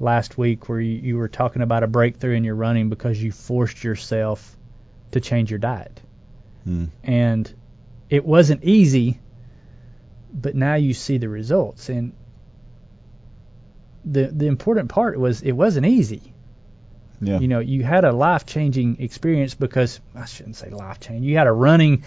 last week where you, you were talking about a breakthrough in your running because you forced yourself to change your diet. Mm. And it wasn't easy, but now you see the results. And the the important part was it wasn't easy. Yeah. You know, you had a life changing experience because I shouldn't say life change. You had a running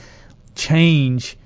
change,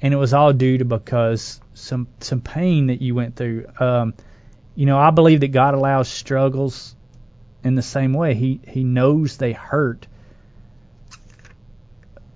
and it was all due to because some some pain that you went through. Um, you know, I believe that God allows struggles in the same way. He He knows they hurt,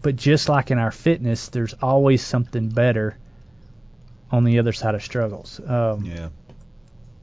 but just like in our fitness, there's always something better on the other side of struggles. Um, yeah.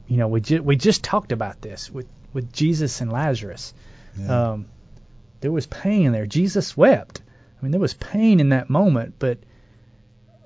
you know, we just we just talked about this with with Jesus and Lazarus. Yeah. Um, there was pain there. Jesus wept. I mean, there was pain in that moment, but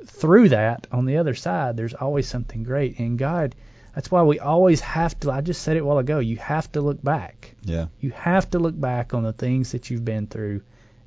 through that, on the other side, there's always something great. And God, that's why we always have to. I just said it a while ago. You have to look back. yeah. You have to look back on the things that you've been through,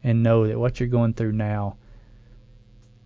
and know that what you're going through now,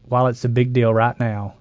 while it's a big deal right now,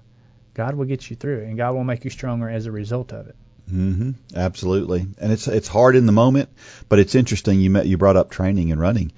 God will get you through it, and God will make you stronger as a result of it. hmm Absolutely, and it's it's hard in the moment, but it's interesting. You met you brought up training and running.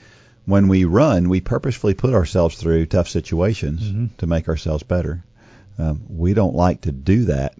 When we run, we purposefully put ourselves through tough situations Mhm. to make ourselves better. Um, we don't like to do that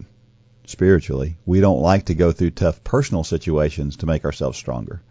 spiritually. We don't like to go through tough personal situations to make ourselves stronger.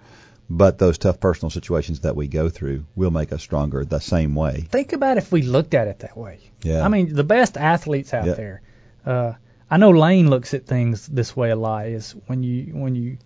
But those tough personal situations that we go through will make us stronger the same way. Think about if we looked at it that way. Yeah. I mean, the best athletes out there. Uh, I know Lane looks at things this way a lot. Is when you when you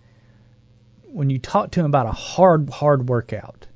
when you talk to him about a hard hard workout,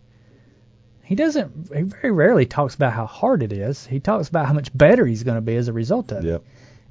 he doesn't. He very rarely talks about how hard it is. He talks about how much better he's going to be as a result of it. Yep.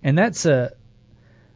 And that's a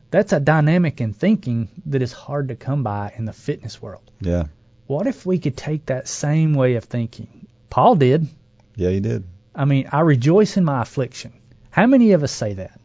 that's a dynamic in thinking that is hard to come by in the fitness world. Yeah. What if we could take that same way of thinking? Paul did. Yeah, he did. I mean, I rejoice in my affliction. How many of us say that?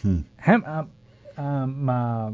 Hmm. How, um, um, my,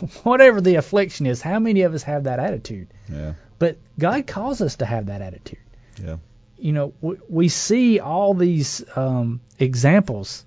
whatever the affliction is, how many of us have that attitude? Yeah. But God calls us to have that attitude. Yeah. You know, we, we see all these um, examples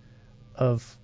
of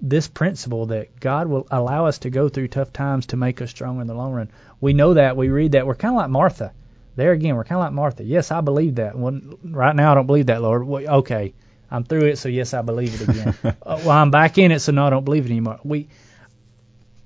this principle that God will allow us to go through tough times to make us stronger in the long run. We know that. We read that. We're kind of like Martha. There again, we're kind of like Martha. Yes, I believe that. When, right now, I don't believe that, Lord. Well, okay, I'm through it, so yes, I believe it again. uh, well, I'm back in it, so no, I don't believe it anymore. We,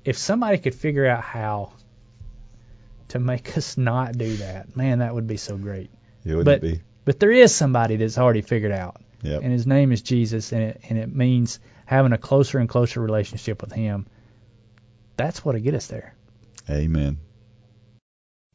if somebody could figure out how to make us not do that, man, that would be so great. It would But be. but there is somebody that's already figured out, Yep. and his name is Jesus, and it and it means having a closer and closer relationship with Him. That's what'll get us there. Amen.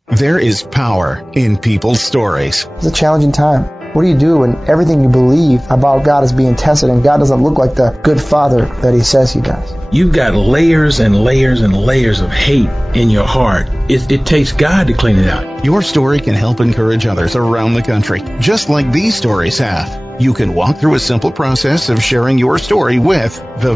There is power in people's stories. It's a challenging time. What do you do when everything you believe about God is being tested and God doesn't look like the good father that he says he does? You've got layers and layers and layers of hate in your heart. It, it takes God to clean it out. Your story can help encourage others around the country, just like these stories have. You can walk through a simple process of sharing your story with the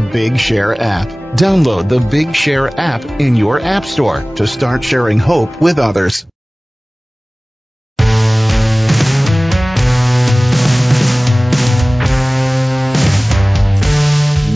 Big Share app. Download the Big Share app in your app store to start sharing hope with others.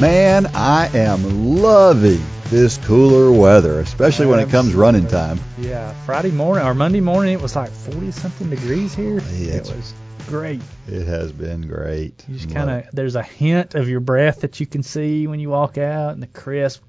Man, I am loving this cooler weather, especially when it comes running time. Yeah, Friday morning or Monday morning, it was like 40 something degrees here. Yeah, it was great. It has been great. You just kind of there's a hint of your breath that you can see when you walk out, and the crisp.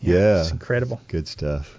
Yeah. it's incredible. Good stuff.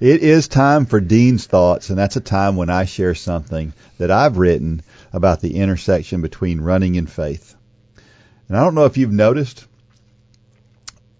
It is time for Dean's Thoughts, and that's a time when I share something that I've written about the intersection between running and faith. And I don't know if you've noticed,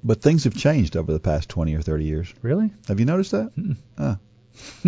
but things have changed over the past 20 or 30 years. Really? Have you noticed that? Ah.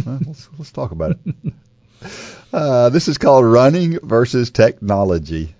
Well, let's, let's talk about it. Uh, this is called Running versus Technology.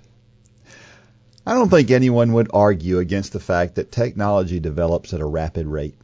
I don't think anyone would argue against the fact that technology develops at a rapid rate.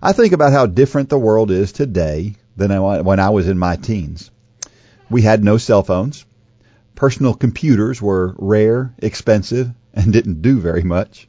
I think about how different the world is today than when I was in my teens. We had no cell phones. Personal computers were rare, expensive, and didn't do very much.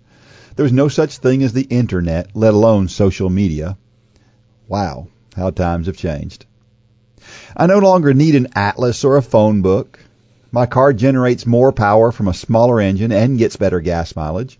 There was no such thing as the internet, let alone social media. Wow, how times have changed. I no longer need an atlas or a phone book. My car generates more power from a smaller engine and gets better gas mileage.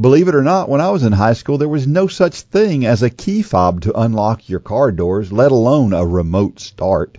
Believe it or not, when I was in high school, there was no such thing as a key fob to unlock your car doors, let alone a remote start.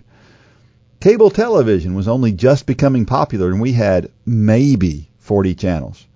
Cable television was only just becoming popular and we had maybe 40 channels.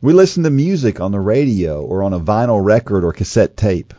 We listened to music on the radio or on a vinyl record or cassette tape.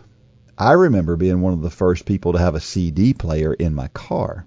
I remember being one of the first people to have a CD player in my car.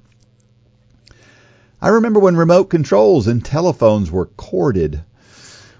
I remember when remote controls and telephones were corded.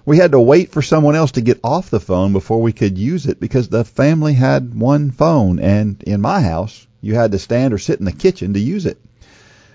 We had to wait for someone else to get off the phone before we could use it because the family had one phone and in my house you had to stand or sit in the kitchen to use it.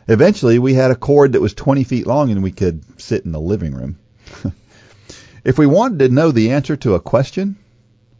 Eventually we had a cord that was 20 feet long and we could sit in the living room. if we wanted to know the answer to a question,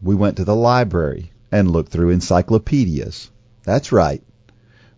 we went to the library and looked through encyclopedias. That's right.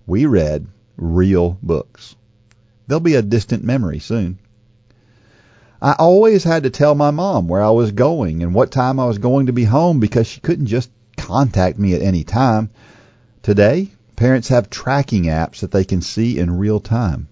We read real books. They'll be a distant memory soon. I always had to tell my mom where I was going and what time I was going to be home because she couldn't just contact me at any time. Today, parents have tracking apps that they can see in real time.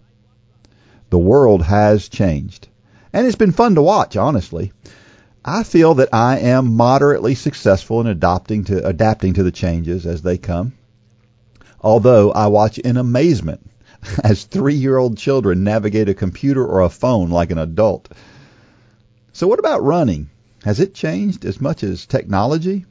The world has changed. And it's been fun to watch, honestly. I feel that I am moderately successful in adopting to adapting to the changes as they come. Although I watch in amazement as three-year-old children navigate a computer or a phone like an adult. So what about running? Has it changed as much as technology?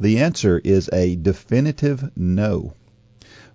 The answer is a definitive no.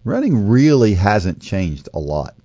Running really hasn't changed a lot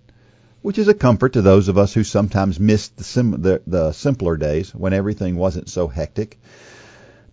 which is a comfort to those of us who sometimes miss the, sim- the, the simpler days when everything wasn't so hectic.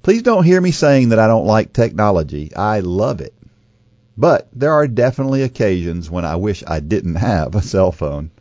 Please don't hear me saying that I don't like technology. I love it. But there are definitely occasions when I wish I didn't have a cell phone.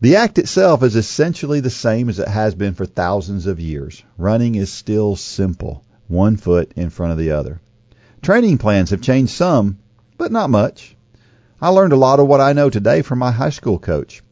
The act itself is essentially the same as it has been for thousands of years. Running is still simple, one foot in front of the other. Training plans have changed some, but not much. I learned a lot of what I know today from my high school coach.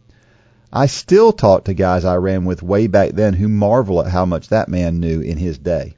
I still talk to guys I ran with way back then who marvel at how much that man knew in his day.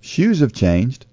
Shoes have changed,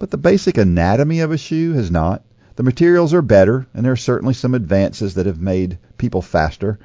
but the basic anatomy of a shoe has not. The materials are better, and there are certainly some advances that have made people faster.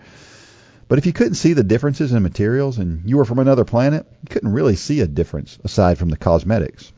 But if you couldn't see the differences in materials and you were from another planet, you couldn't really see a difference aside from the cosmetics.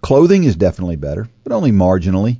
Clothing is definitely better, but only marginally.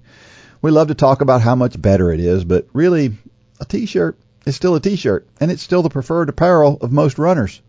We love to talk about how much better it is, but really, a t-shirt is still a t-shirt, and it's still the preferred apparel of most runners.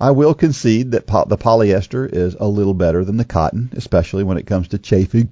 I will concede that po- the polyester is a little better than the cotton, especially when it comes to chafing.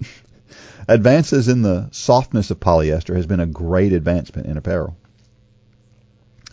Advances in the softness of polyester has been a great advancement in apparel.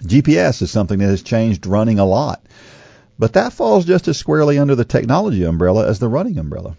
GPS is something that has changed running a lot, but that falls just as squarely under the technology umbrella as the running umbrella.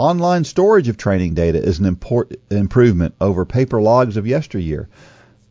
Online storage of training data is an important improvement over paper logs of yesteryear,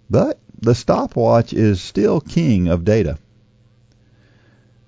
but the stopwatch is still king of data.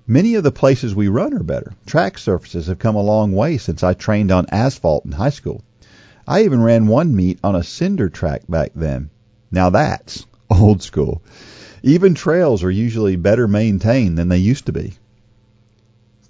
Many of the places we run are better. Track surfaces have come a long way since I trained on asphalt in high school. I even ran one meet on a cinder track back then. Now that's old school. Even trails are usually better maintained than they used to be.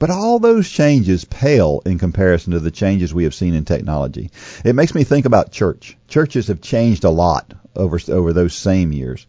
But all those changes pale in comparison to the changes we have seen in technology. It makes me think about church. Churches have changed a lot over over those same years.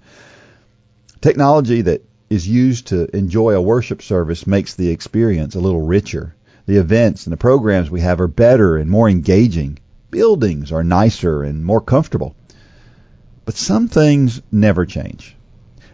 Technology that is used to enjoy a worship service makes the experience a little richer. The events and the programs we have are better and more engaging. Buildings are nicer and more comfortable. But some things never change.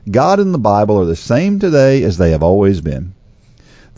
God and the Bible are the same today as they have always been.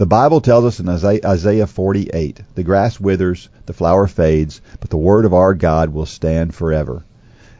The Bible tells us in Isaiah Isaiah 48, the grass withers, the flower fades, but the word of our God will stand forever.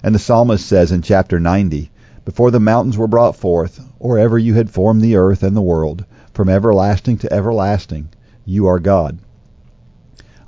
And the psalmist says in chapter 90, Before the mountains were brought forth, or ever you had formed the earth and the world, from everlasting to everlasting, you are God.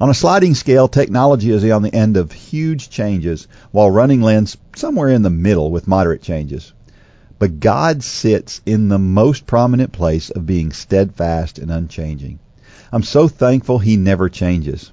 On a sliding scale, technology is on the end of huge changes, while running lands somewhere in the middle with moderate changes. But God sits in the most prominent place of being steadfast and unchanging. I'm so thankful He never changes.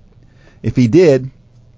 If He did,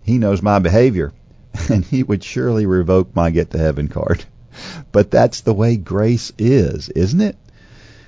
He knows my behavior, and He would surely revoke my get to heaven card. But that's the way grace is, isn't it?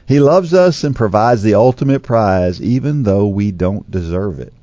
He loves us and provides the ultimate prize even though we don't deserve it.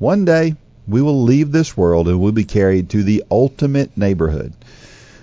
One day, we will leave this world and we'll be carried to the ultimate neighborhood.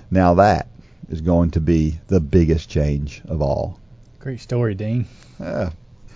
Now that is going to be the biggest change of all. Great story, Dean. Yeah.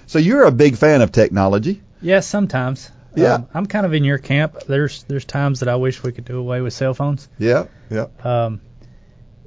So you're a big fan of technology. Yes, sometimes. Yeah. Um, I'm kind of in your camp. There's there's times that I wish we could do away with cell phones. Yeah. Yeah. Um,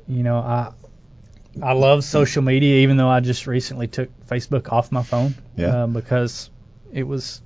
you know, I I love social media, even though I just recently took Facebook off my phone. Yeah. Um, because it was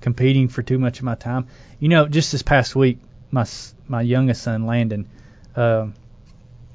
competing for too much of my time. You know, just this past week, my my youngest son Landon, um,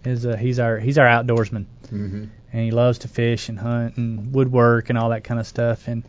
is uh, he's our he's our outdoorsman, Mm-hmm. and he loves to fish and hunt and woodwork and all that kind of stuff. And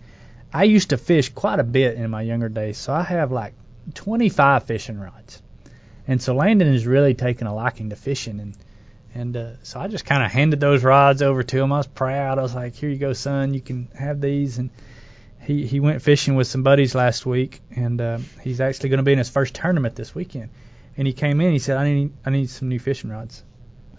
I used to fish quite a bit in my younger days, so I have like 25 fishing rods. And so Landon is really taking a liking to fishing, and and uh, so I just kind of handed those rods over to him. I was proud. I was like, "Here you go, son. You can have these." And he he went fishing with some buddies last week, and uh, he's actually going to be in his first tournament this weekend. And he came in. He said, "I need I need some new fishing rods."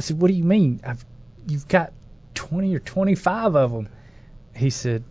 I said, "What do you mean? I've you've got 20 or 25 of them." He said,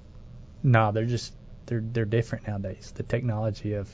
"No, they're just they're they're different nowadays. The technology of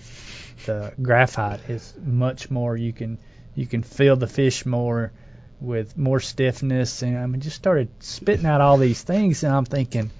the graphite is much more. You can you can feel the fish more with more stiffness, and I mean just started spitting out all these things, and I'm thinking,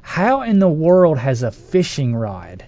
how in the world has a fishing rod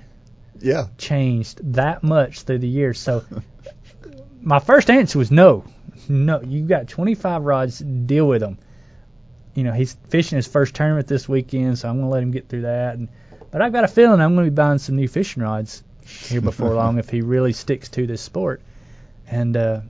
Yeah. changed that much through the years? So my first answer was no, no. You've got 25 rods, deal with them. You know he's fishing his first tournament this weekend, so I'm gonna let him get through that. And but I've got a feeling I'm gonna be buying some new fishing rods here before long if he really sticks to this sport. And uh,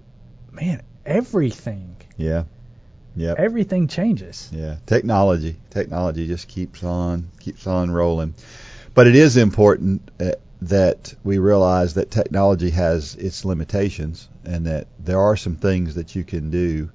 man, everything, Yeah. Yeah. everything changes. Yeah, technology, technology just keeps on, keeps on rolling. But it is important uh, that we realize that technology has its limitations, and that there are some things that you can do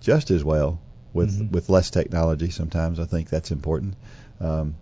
just as well with Mhm. with less technology. Sometimes I think that's important. Um,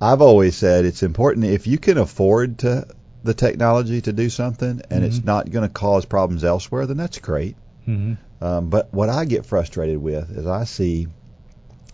I've always said it's important if you can afford to the technology to do something, and it's Mhm. not going to cause problems elsewhere, then that's great. Mm-hmm. Um, but what I get frustrated with is I see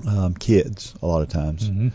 um, kids a lot of times Mm-hmm.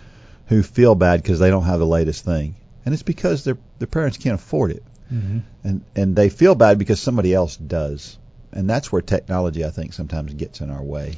who feel bad because they don't have the latest thing, and it's because their their parents can't afford it, Mm-hmm. and and they feel bad because somebody else does, and that's where technology I think sometimes gets in our way.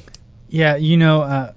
Yeah, you know, uh,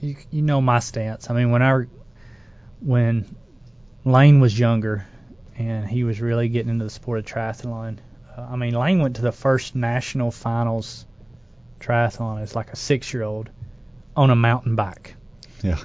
you you know my stance. I mean, when I when Lane was younger and he was really getting into the sport of triathlon, uh, I mean, Lane went to the first national finals triathlon as like a six-year-old on a mountain bike. Yeah.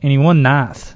And he won ninth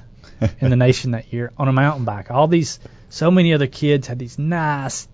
in the nation that year on a mountain bike. All these, so many other kids had these nice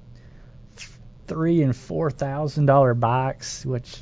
three and four thousand dollar bikes, which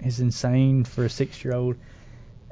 is insane for a six year old.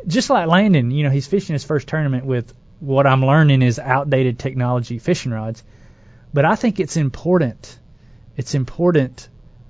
Just like Landon, you know, he's fishing his first tournament with what I'm learning is outdated technology fishing rods. But I think it's important. It's important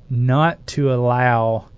not to allow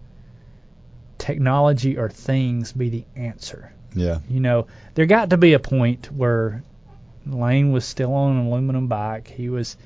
technology or things be the answer. Yeah. You know, there got to be a point where Lane was still on an aluminum bike. He was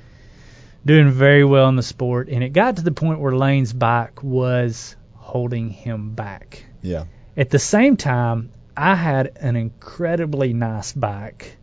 doing very well in the sport, and it got to the point where Lane's bike was holding him back. Yeah. At the same time, I had an incredibly nice bike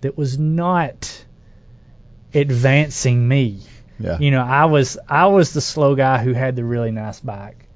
that was not advancing me. Yeah. You know, I was I was the slow guy who had the really nice bike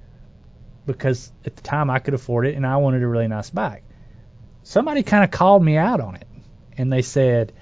because at the time I could afford it and I wanted a really nice bike. Somebody kind of called me out on it and they said,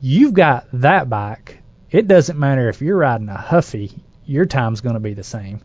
"You've got that bike. It doesn't matter if you're riding a Huffy, your time's going to be the same."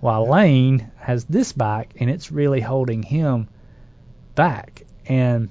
While Lane has this bike and it's really holding him back. And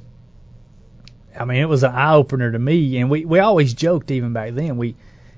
I mean, it was an eye opener to me, and we we always joked even back then. We,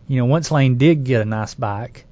you know, once Lane did get a nice bike,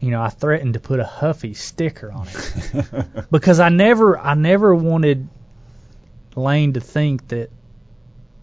you know, I threatened to put a Huffy sticker on it because I never I never wanted Lane to think that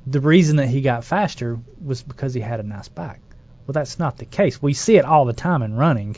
the reason that he got faster was because he had a nice bike. Well, that's not the case. We see it all the time in running.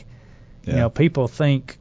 Yeah. You know, people think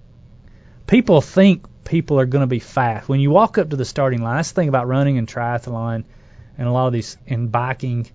people think people are going to be fast. When you walk up to the starting line, that's the thing about running and triathlon and a lot of these in biking,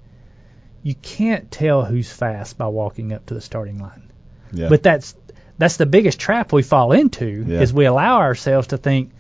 you can't tell who's fast by walking up to the starting line. Yeah. But that's that's the biggest trap we fall into Yeah. is we allow ourselves to think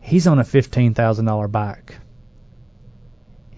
he's on a fifteen thousand dollar bike.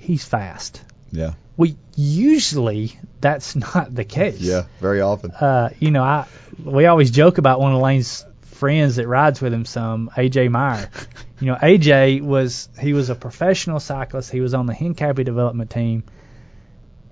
He's fast. yeah. We usually that's not the case. Yeah. Very often. Uh, you know, I we always joke about one of Lane's friends that rides with him some, AJ Meyer. You know, AJ was he was a professional cyclist. He was on the Hincapie development team.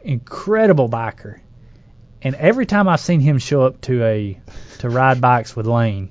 Incredible biker. And every time I've seen him show up to a to ride bikes with Lane,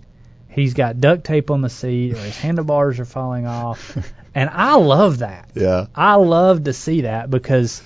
he's got duct tape on the seat or his handlebars are falling off. And I love that. Yeah. I love to see that because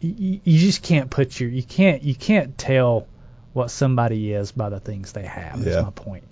you, you just can't put your you can't you can't tell what somebody is by the things they have. That's Yeah. my point.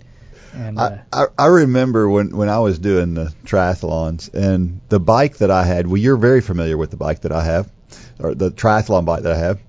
And uh, I, I I remember when when I was doing the triathlons and the bike that I had. Well, you're very familiar with the bike that I have, or the triathlon bike that I have.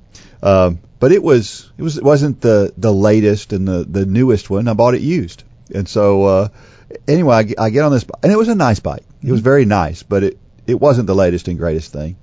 Um, but it was it was it wasn't the the latest and the the newest one. I bought it used, and so uh, anyway, I, get- I get on this, and it was a nice bike. It was very nice, but it it wasn't the latest and greatest thing.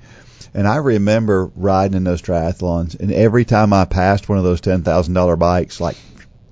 And I remember riding in those triathlons, and every time I passed one of those ten thousand dollar bikes, like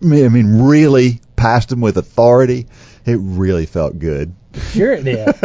I mean, I mean, really passed them with authority. It really felt good. sure it did.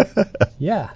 yeah.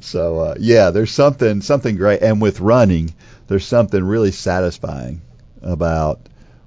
So uh, yeah, there's something something great, and with running, there's something really satisfying about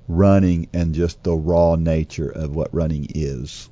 running and just the raw nature of what running is.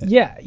Yeah.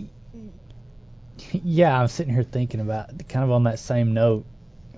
Yeah, I'm sitting here thinking about kind of on that same note.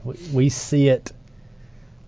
We, we see it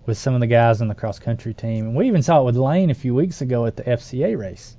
with some of the guys on the cross country team, and we even saw it with Lane a few weeks ago at the FCA race.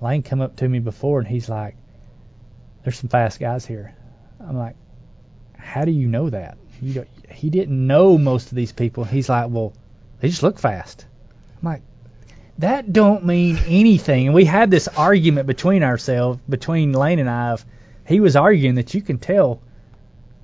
Lane come up to me before, and he's like, "There's some fast guys here." I'm like, "How do you know that?" You he didn't know most of these people. He's like, "Well, they just look fast." I'm like, that don't mean anything. And we had this argument between ourselves, between Lane and I. Of, he was arguing that you can tell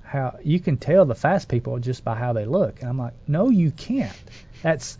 how you can tell the fast people just by how they look, and I'm like, no, you can't. That's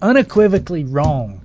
unequivocally wrong.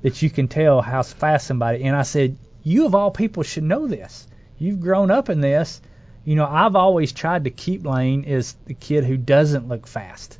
That you can tell how fast somebody. And I said, you of all people should know this. You've grown up in this. You know, I've always tried to keep Lane as the kid who doesn't look fast.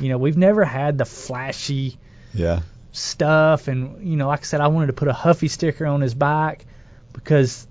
You know, we've never had the flashy Yeah. Stuff and you know like I said I wanted to put a Huffy sticker on his bike because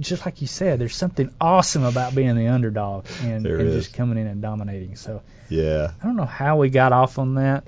just like you said there's something awesome about being the underdog and, and just coming in and dominating so Yeah. I don't know how we got off on that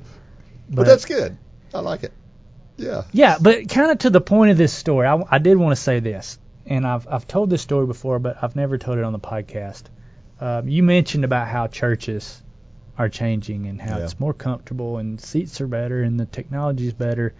but, But that's good. I like it. Yeah. yeah but kind of to the point of this story I, I did want to say this and I've I've told this story before but I've never told it on the podcast um, you mentioned about how churches are changing and how Yeah. it's more comfortable and seats are better and the technology is better.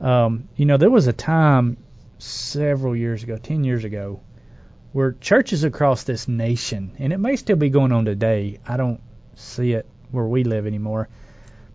Um, you know, there was a time several years ago, 10 years ago, where churches across this nation, and it may still be going on today, I don't see it where we live anymore,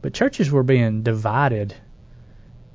but churches were being divided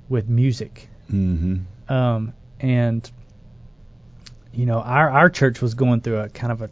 with music. Mm-hmm. Um, and you know, our our church was going through a kind of a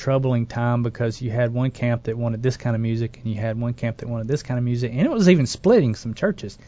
troubling time because you had one camp that wanted this kind of music and you had one camp that wanted this kind of music, and it was even splitting some churches.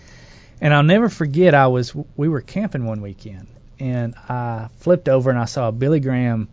And I'll never forget, I was we were camping one weekend, and I flipped over and I saw a Billy Graham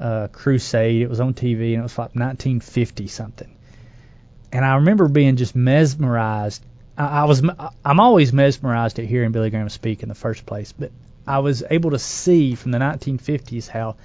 uh, crusade. It was on TV, and it was like 1950 something. And I remember being just mesmerized. I, I was I'm always mesmerized at hearing Billy Graham speak in the first place, but I was able to see from the 1950s how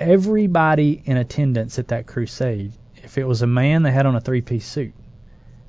everybody in attendance at that crusade, if it was a man, they had on a three-piece suit,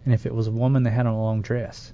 and if it was a woman, they had on a long dress,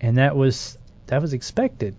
and that was that was expected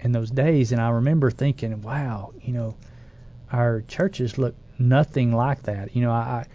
in those days. And I remember thinking, wow, you know, our churches look nothing like that. You know, I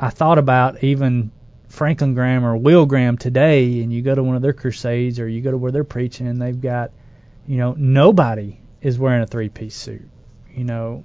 I thought about even Franklin Graham or Will Graham today, and you go to one of their crusades or you go to where they're preaching, and they've got, you know, nobody is wearing a three-piece suit. You know,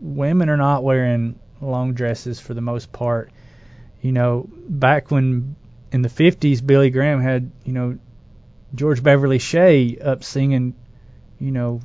women are not wearing long dresses for the most part. You know, back when in the 50s, Billy Graham had, you know, George Beverly Shea up singing, you know,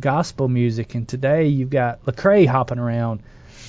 gospel music, and today you've got Lecrae hopping around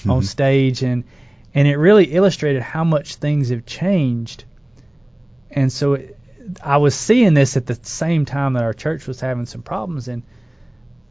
on mm-hmm. stage, and and it really illustrated how much things have changed. And so it, I was seeing this at the same time that our church was having some problems, and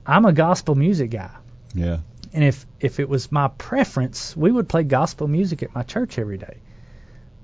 I'm a gospel music guy. Yeah. And if if it was my preference, we would play gospel music at my church every day.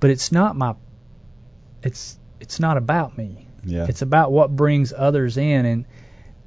But it's not my it's it's not about me. Yeah. It's about what brings others in and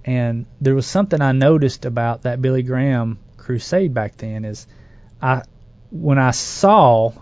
and there was something I noticed about that Billy Graham crusade back then is I when I saw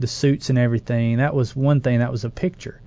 the suits and everything, that was one thing, that was a picture.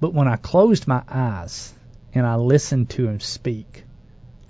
But when I closed my eyes and I listened to him speak,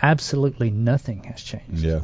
absolutely nothing has changed. Yeah.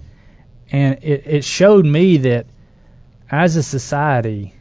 And it, it showed me that as a society,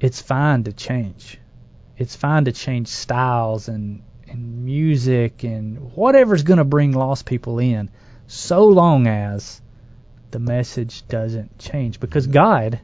it's fine to change. It's fine to change styles and, and music and whatever's going to bring lost people in, so long as the message doesn't change. Because mm-hmm. God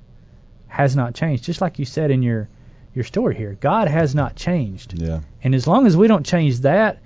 has not changed. Just like you said in your your story here, God has not changed. Yeah. And as long as we don't change that,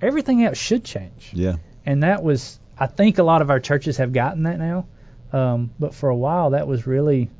everything else should change Yeah. and that was I think a lot of our churches have gotten that now, um, but for a while that was really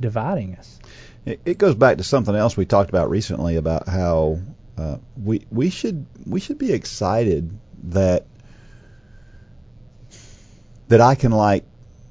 dividing us. It, it goes back to something else we talked about recently about how uh, we we should we should be excited that that I can like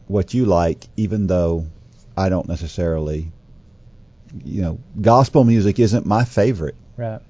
what you like even though I don't necessarily you know gospel music isn't my favorite Right.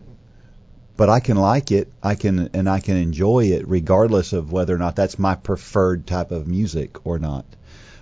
But I can like it I can and I can enjoy it regardless of whether or not that's my preferred type of music or not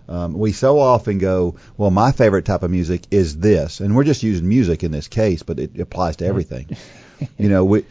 um, we so often go, well, my favorite type of music is this, and we're just using music in this case, but it applies to everything. you know, we,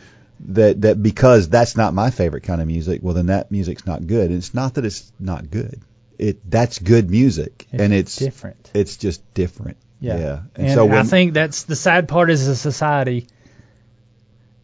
that that because that's not my favorite kind of music, well, then that music's not good. And it's not that it's not good. It that's good music, It's and it's different. It's just different. Yeah. Yeah. And, so I think that's the sad part as a society.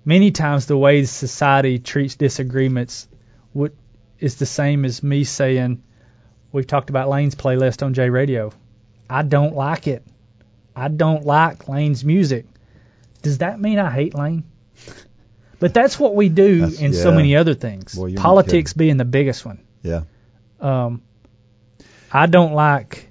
Many times the way society treats disagreements would, is the same as me saying, we've talked about Lane's playlist on J Radio. I don't like it. I don't like Lane's music. Does that mean I hate Lane? But that's what we do That's- in so many other things. Boy, Politics being the biggest one. yeah, Um, I don't like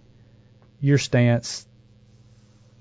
your stance,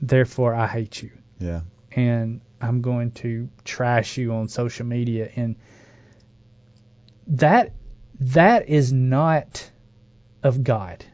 therefore I hate you. yeah, And I'm going to trash you on social media and that that is not of God.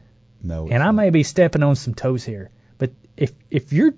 no, And I may be stepping on some toes here, but if if you're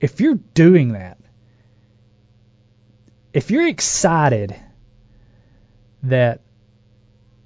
if you're doing that, if you're excited that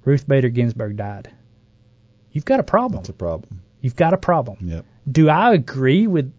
Ruth Bader Ginsburg died, you've got a problem. that's a problem. You've got a problem. Yep. Do I agree with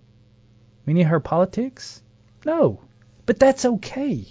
many of her politics? No. But that's okay.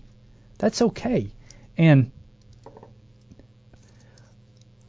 That's okay. And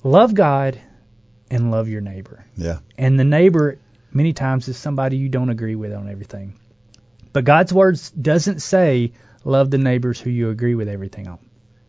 love God and love your neighbor. Yeah, And the neighbor many times is somebody you don't agree with on everything. But God's words doesn't say love the neighbors who you agree with everything on.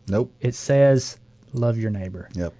nope. It says love your neighbor. Yep.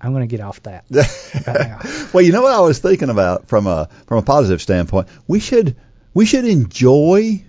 I'm going to get off that right now. well, you know what I was thinking about from a from a positive standpoint. We should we should enjoy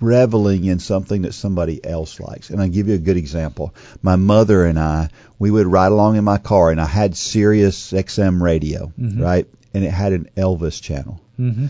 reveling in something that somebody else likes. And I'll give you a good example. My mother and I, we would ride along in my car, and I had Sirius XM radio, right, and it had an Elvis channel. hmm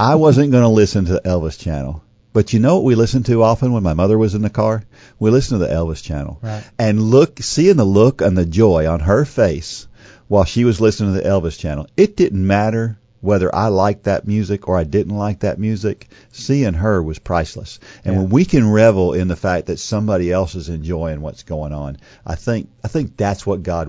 I wasn't going to listen to the Elvis channel. But you know what we listened to often when my mother was in the car? We listened to the Elvis channel. Right. And look, seeing the look and the joy on her face while she was listening to the Elvis channel, it didn't matter whether I liked that music or I didn't like that music. Seeing her was priceless. And Yeah. when we can revel in the fact that somebody else is enjoying what's going on, I think I think that's what God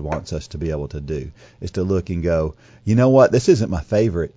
wants us to be able to do is to look and go, you know what, this isn't my favorite,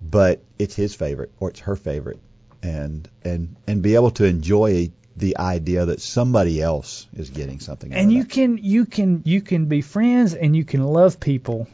but it's his favorite or it's her favorite and and and be able to enjoy the idea that somebody else is getting something out and of you that. can you can you can be friends and you can love people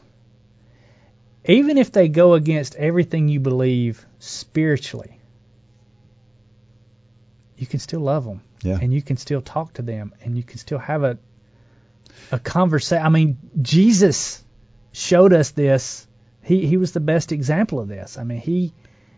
even if they go against everything you believe spiritually you can still love them Yeah. and you can still talk to them and you can still have a a conversation. I mean, Jesus showed us this. He he was the best example of this. I mean, he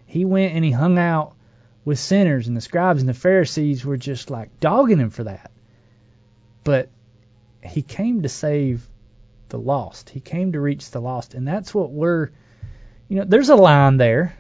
he went and he hung out with sinners, and the scribes and the Pharisees were just like dogging him for that. But he came to save the lost. He came to reach the lost, and that's what we're. You know, there's a line there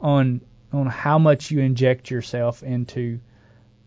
on on how much you inject yourself into.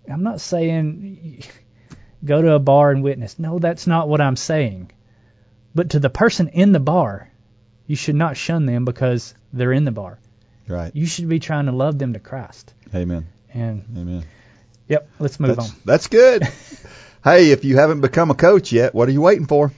I'm not saying go to a bar and witness. No, that's not what I'm saying. But to the person in the bar, you should not shun them because they're in the bar. Right. You should be trying to love them to Christ. Amen. And Amen. yep, let's move That's, on. that's good. hey, if you haven't become a coach yet, what are you waiting for?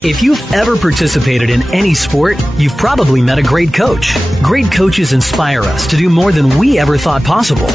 If you've ever participated in any sport, you've probably met a great coach. Great coaches inspire us to do more than we ever thought possible.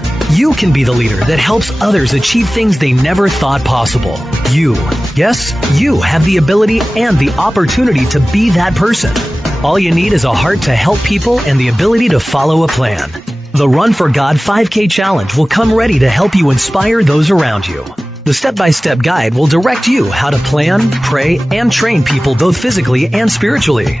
You can be the leader that helps others achieve things they never thought possible. You, yes, you have the ability and the opportunity to be that person. All you need is a heart to help people and the ability to follow a plan. The Run for God 5K Challenge will come ready to help you inspire those around you. The step by step guide will direct you how to plan, pray, and train people both physically and spiritually.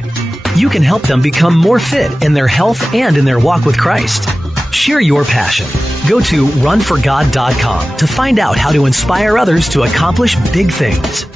You can help them become more fit in their health and in their walk with Christ. Share your passion. Go to runforgod.com to find out how to inspire others to accomplish big things.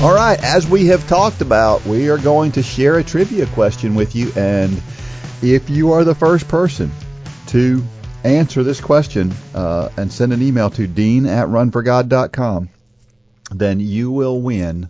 All right, as we have talked about, we are going to share a trivia question with you, and if you are the first person to answer this question uh, and send an email to dean at runforgod.com, then you will win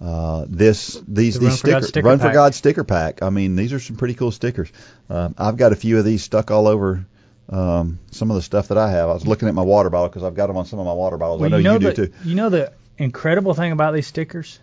uh, this these The these Run for stickers. sticker Run for pack. God sticker pack. I mean, these are some pretty cool stickers. Um, I've got a few of these stuck all over. Um, some of the stuff that I have. I was looking at my water bottle because I've got them on some of my water bottles. I know, you know you the, do too. You know the incredible thing about these stickers?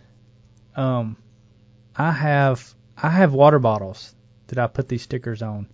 Um, I have I have water bottles that I put these stickers on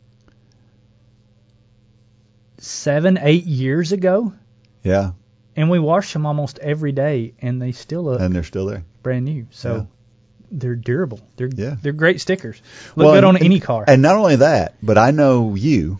seven, eight years ago, Yeah, and we wash them almost every day, and they still look and they're still there. brand new. So Yeah. they're durable. They're Yeah. they're great stickers. Look Well, good on and- any car. And not only that, but I know you,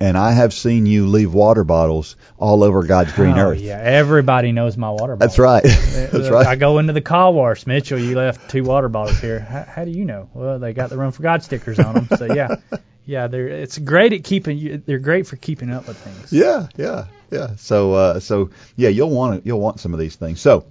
and I have seen you leave water bottles all over God's green oh, earth. Yeah, everybody knows my water bottle. That's right. That's Uh, right. I go into the car wash. Mitchell, you left two water bottles here. How, how do you know? Well, they got the Run for God stickers on them. So yeah, yeah, they're it's great at keeping you. They're great for keeping up with things. Yeah, yeah, yeah. So, uh, so yeah, you'll want it. You'll want some of these things. So,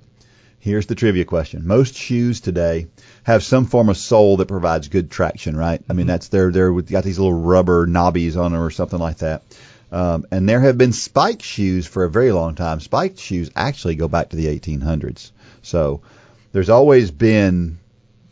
here's the trivia question: Most shoes today have some form of sole that provides good traction, right? I mean, that's they're they're with- got these little rubber knobbies on them or something like that. Um, and there have been spiked shoes for a very long time. Spiked shoes actually go back to the 1800s. So, there's always been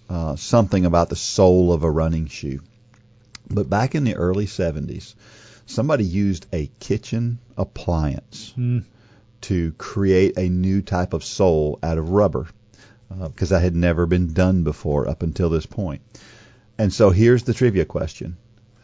uh, something about the sole of a running shoe. But back in the early 70s, somebody used a kitchen appliance Mm. to create a new type of sole out of rubber because that had never been done before up until this point. And so here's the trivia question.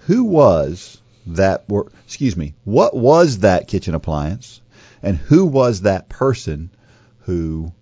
Who was that wor- excuse me, what was that kitchen appliance and who was that person who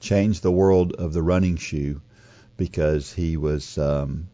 changed the world of the running shoe because he was um,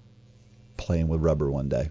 playing with rubber one day?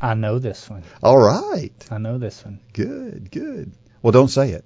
I know this one. All right. I know this one. Good, good. Well, don't say it.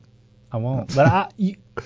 I won't. But I, you, I,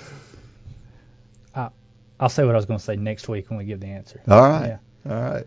I'll say what I was going to say next week when we give the answer. All right. Yeah. All right.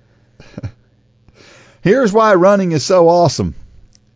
Here's why running is so awesome.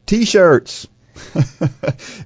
T-shirts.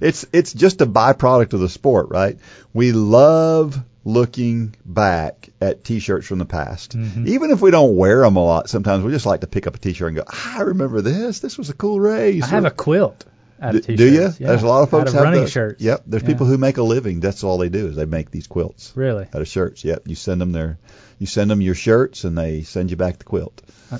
it's it's just a byproduct of the sport, right? We love looking back at T-shirts from the past. Mm-hmm. Even if we don't wear them a lot, sometimes we just like to pick up a T-shirt and go, "I remember this. This was a cool race." I have a quilt out of t-shirts. do you? Yeah. There's a lot of folks out of have running those. shirts. Yep. There's Yeah. people who make a living. That's all they do is they make these quilts Really? out of shirts. Yep. You send them their, you send them your shirts and they send you back the quilt. Uh,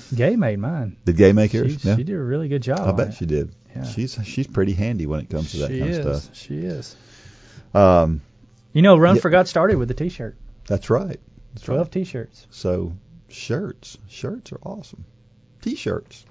Gay made mine. Did Gay make She, yours? yeah. she did a really good job. I bet it. she did. Yeah. She's she's pretty handy when it comes to that she kind is. of stuff. She is. Um, You know, Run Yeah. for God started with a T-shirt. that's right. That's Twelve right. T-shirts. So shirts, shirts are awesome. T-shirts.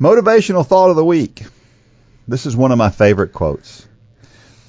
Motivational thought of the week. This is one of my favorite quotes.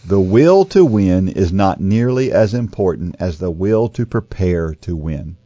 The will to win is not nearly as important as the will to prepare to win.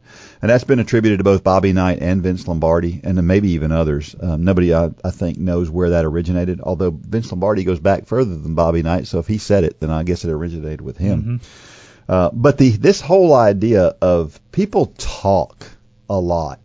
and that's been attributed to both Bobby Knight and Vince Lombardi, and maybe even others. Um, nobody, I, I think, knows where that originated. Although Vince Lombardi goes back further than Bobby Knight, so if he said it, then I guess it originated with him. Mm-hmm. Uh, but the this whole idea of people talk a lot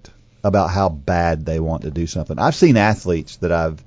about how bad they want to do something. I've seen athletes that I've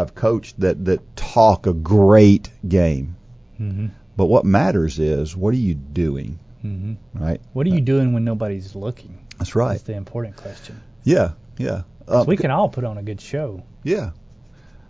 I've coached that that talk a great game, Mm-hmm. but what matters is what are you doing, Mm-hmm. right? What are you doing when nobody's looking? That's right. That's the important question. Yeah, yeah. Uh, we can all put on a good show. Yeah.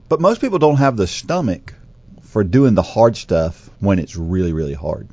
But most people don't have the stomach for doing the hard stuff when it's really, really hard.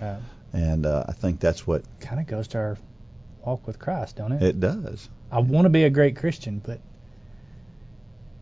Uh, And uh, I think that's what kind of goes to our walk with Christ, don't it? it does. I want to be a great Christian, but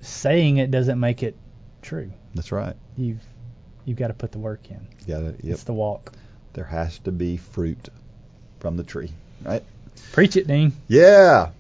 saying it doesn't make it true. That's right. You've you've got to put the work in. You gotta, yep. It's the walk. There has to be fruit from the tree, right? Preach it, Dean. Yeah.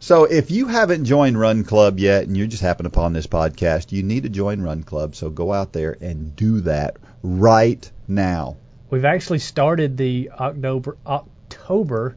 So if you haven't joined Run Club yet and you just happen upon this podcast, you need to join Run Club. So go out there and do that right now. We've actually started the October October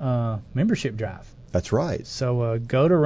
uh, membership drive. That's right. So uh, go to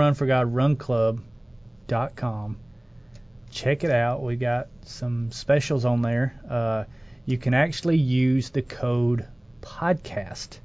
runforgodrunclub.com. Check it out. We got some specials on there. Uh, you can actually use the code podcast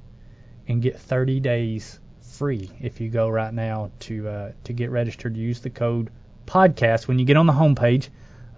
and get 30 days free if you go right now to uh, to get registered. Use the code podcast when you get on the homepage.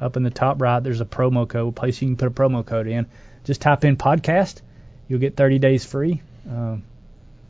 Up in the top right, there's a promo code place you can put a promo code in. Just type in podcast. You'll get 30 days free. Um,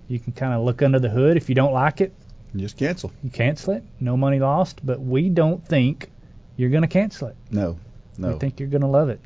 you can kind of look under the hood. If you don't like it, just cancel. you cancel it. No money lost. But we don't think you're going to cancel it. No. No. We think you're going to love it.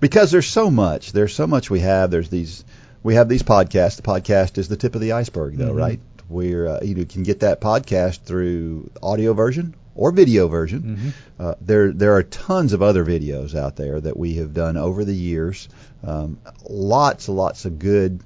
because there's so much. There's so much we have. There's these. We have these podcasts. The podcast is the tip of the iceberg, though, Mhm. right? We're uh, you can get that podcast through audio version or video version. Mm-hmm. Uh, there there are tons of other videos out there that we have done over the years. Um, lots and lots of good,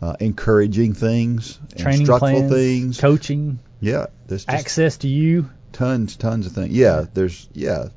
uh, encouraging things, Training instructional plans, things. coaching, yeah, there's just access to you. tons tons of things. Yeah, there's yeah.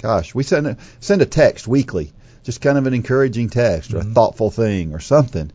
Gosh, we send a, send a text weekly, just kind of an encouraging text or a Mhm. thoughtful thing or something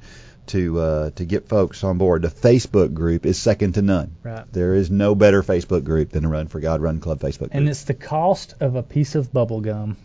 to uh, to get folks on board. The Facebook group is second to none. Right. There is no better Facebook group than the Run for God Run Club Facebook group. And it's the cost of a piece of bubble gum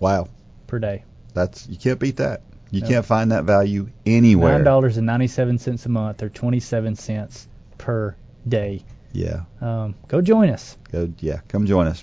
wow, per day. that's you can't beat that. You No. can't find that value anywhere. Nine dollars and ninety seven cents a month, or twenty seven cents per day. Yeah. Um, go join us. Go, yeah, come join us.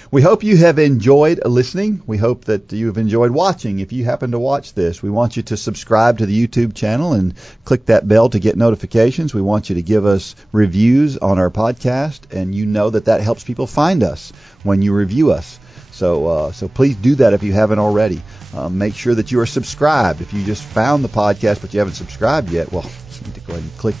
We hope you have enjoyed listening. We hope that you have enjoyed watching. If you happen to watch this, we want you to subscribe to the YouTube channel and click that bell to get notifications. We want you to give us reviews on our podcast, and you know that that helps people find us when you review us. So, uh, so please do that if you haven't already. Um, make sure that you are subscribed. If you just found the podcast but you haven't subscribed yet, well, you need to go ahead and click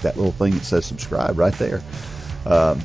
that little thing that says subscribe right there. Um,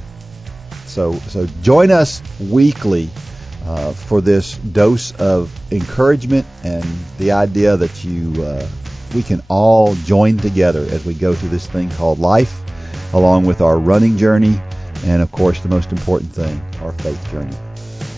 so, so join us weekly uh, for this dose of encouragement and the idea that you uh, we can all join together as we go through this thing called life, along with our running journey, and of course the most important thing, our faith journey.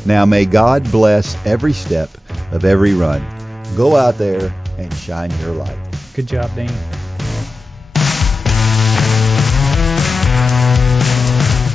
Now, may God bless every step of every run. Go out there and shine your light. Good job, Dean.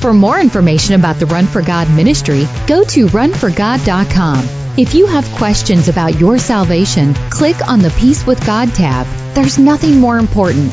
For more information about the Run for God ministry, go to runforgod.com. If you have questions about your salvation, click on the Peace with God tab. There's nothing more important.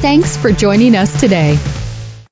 Thanks for joining us today.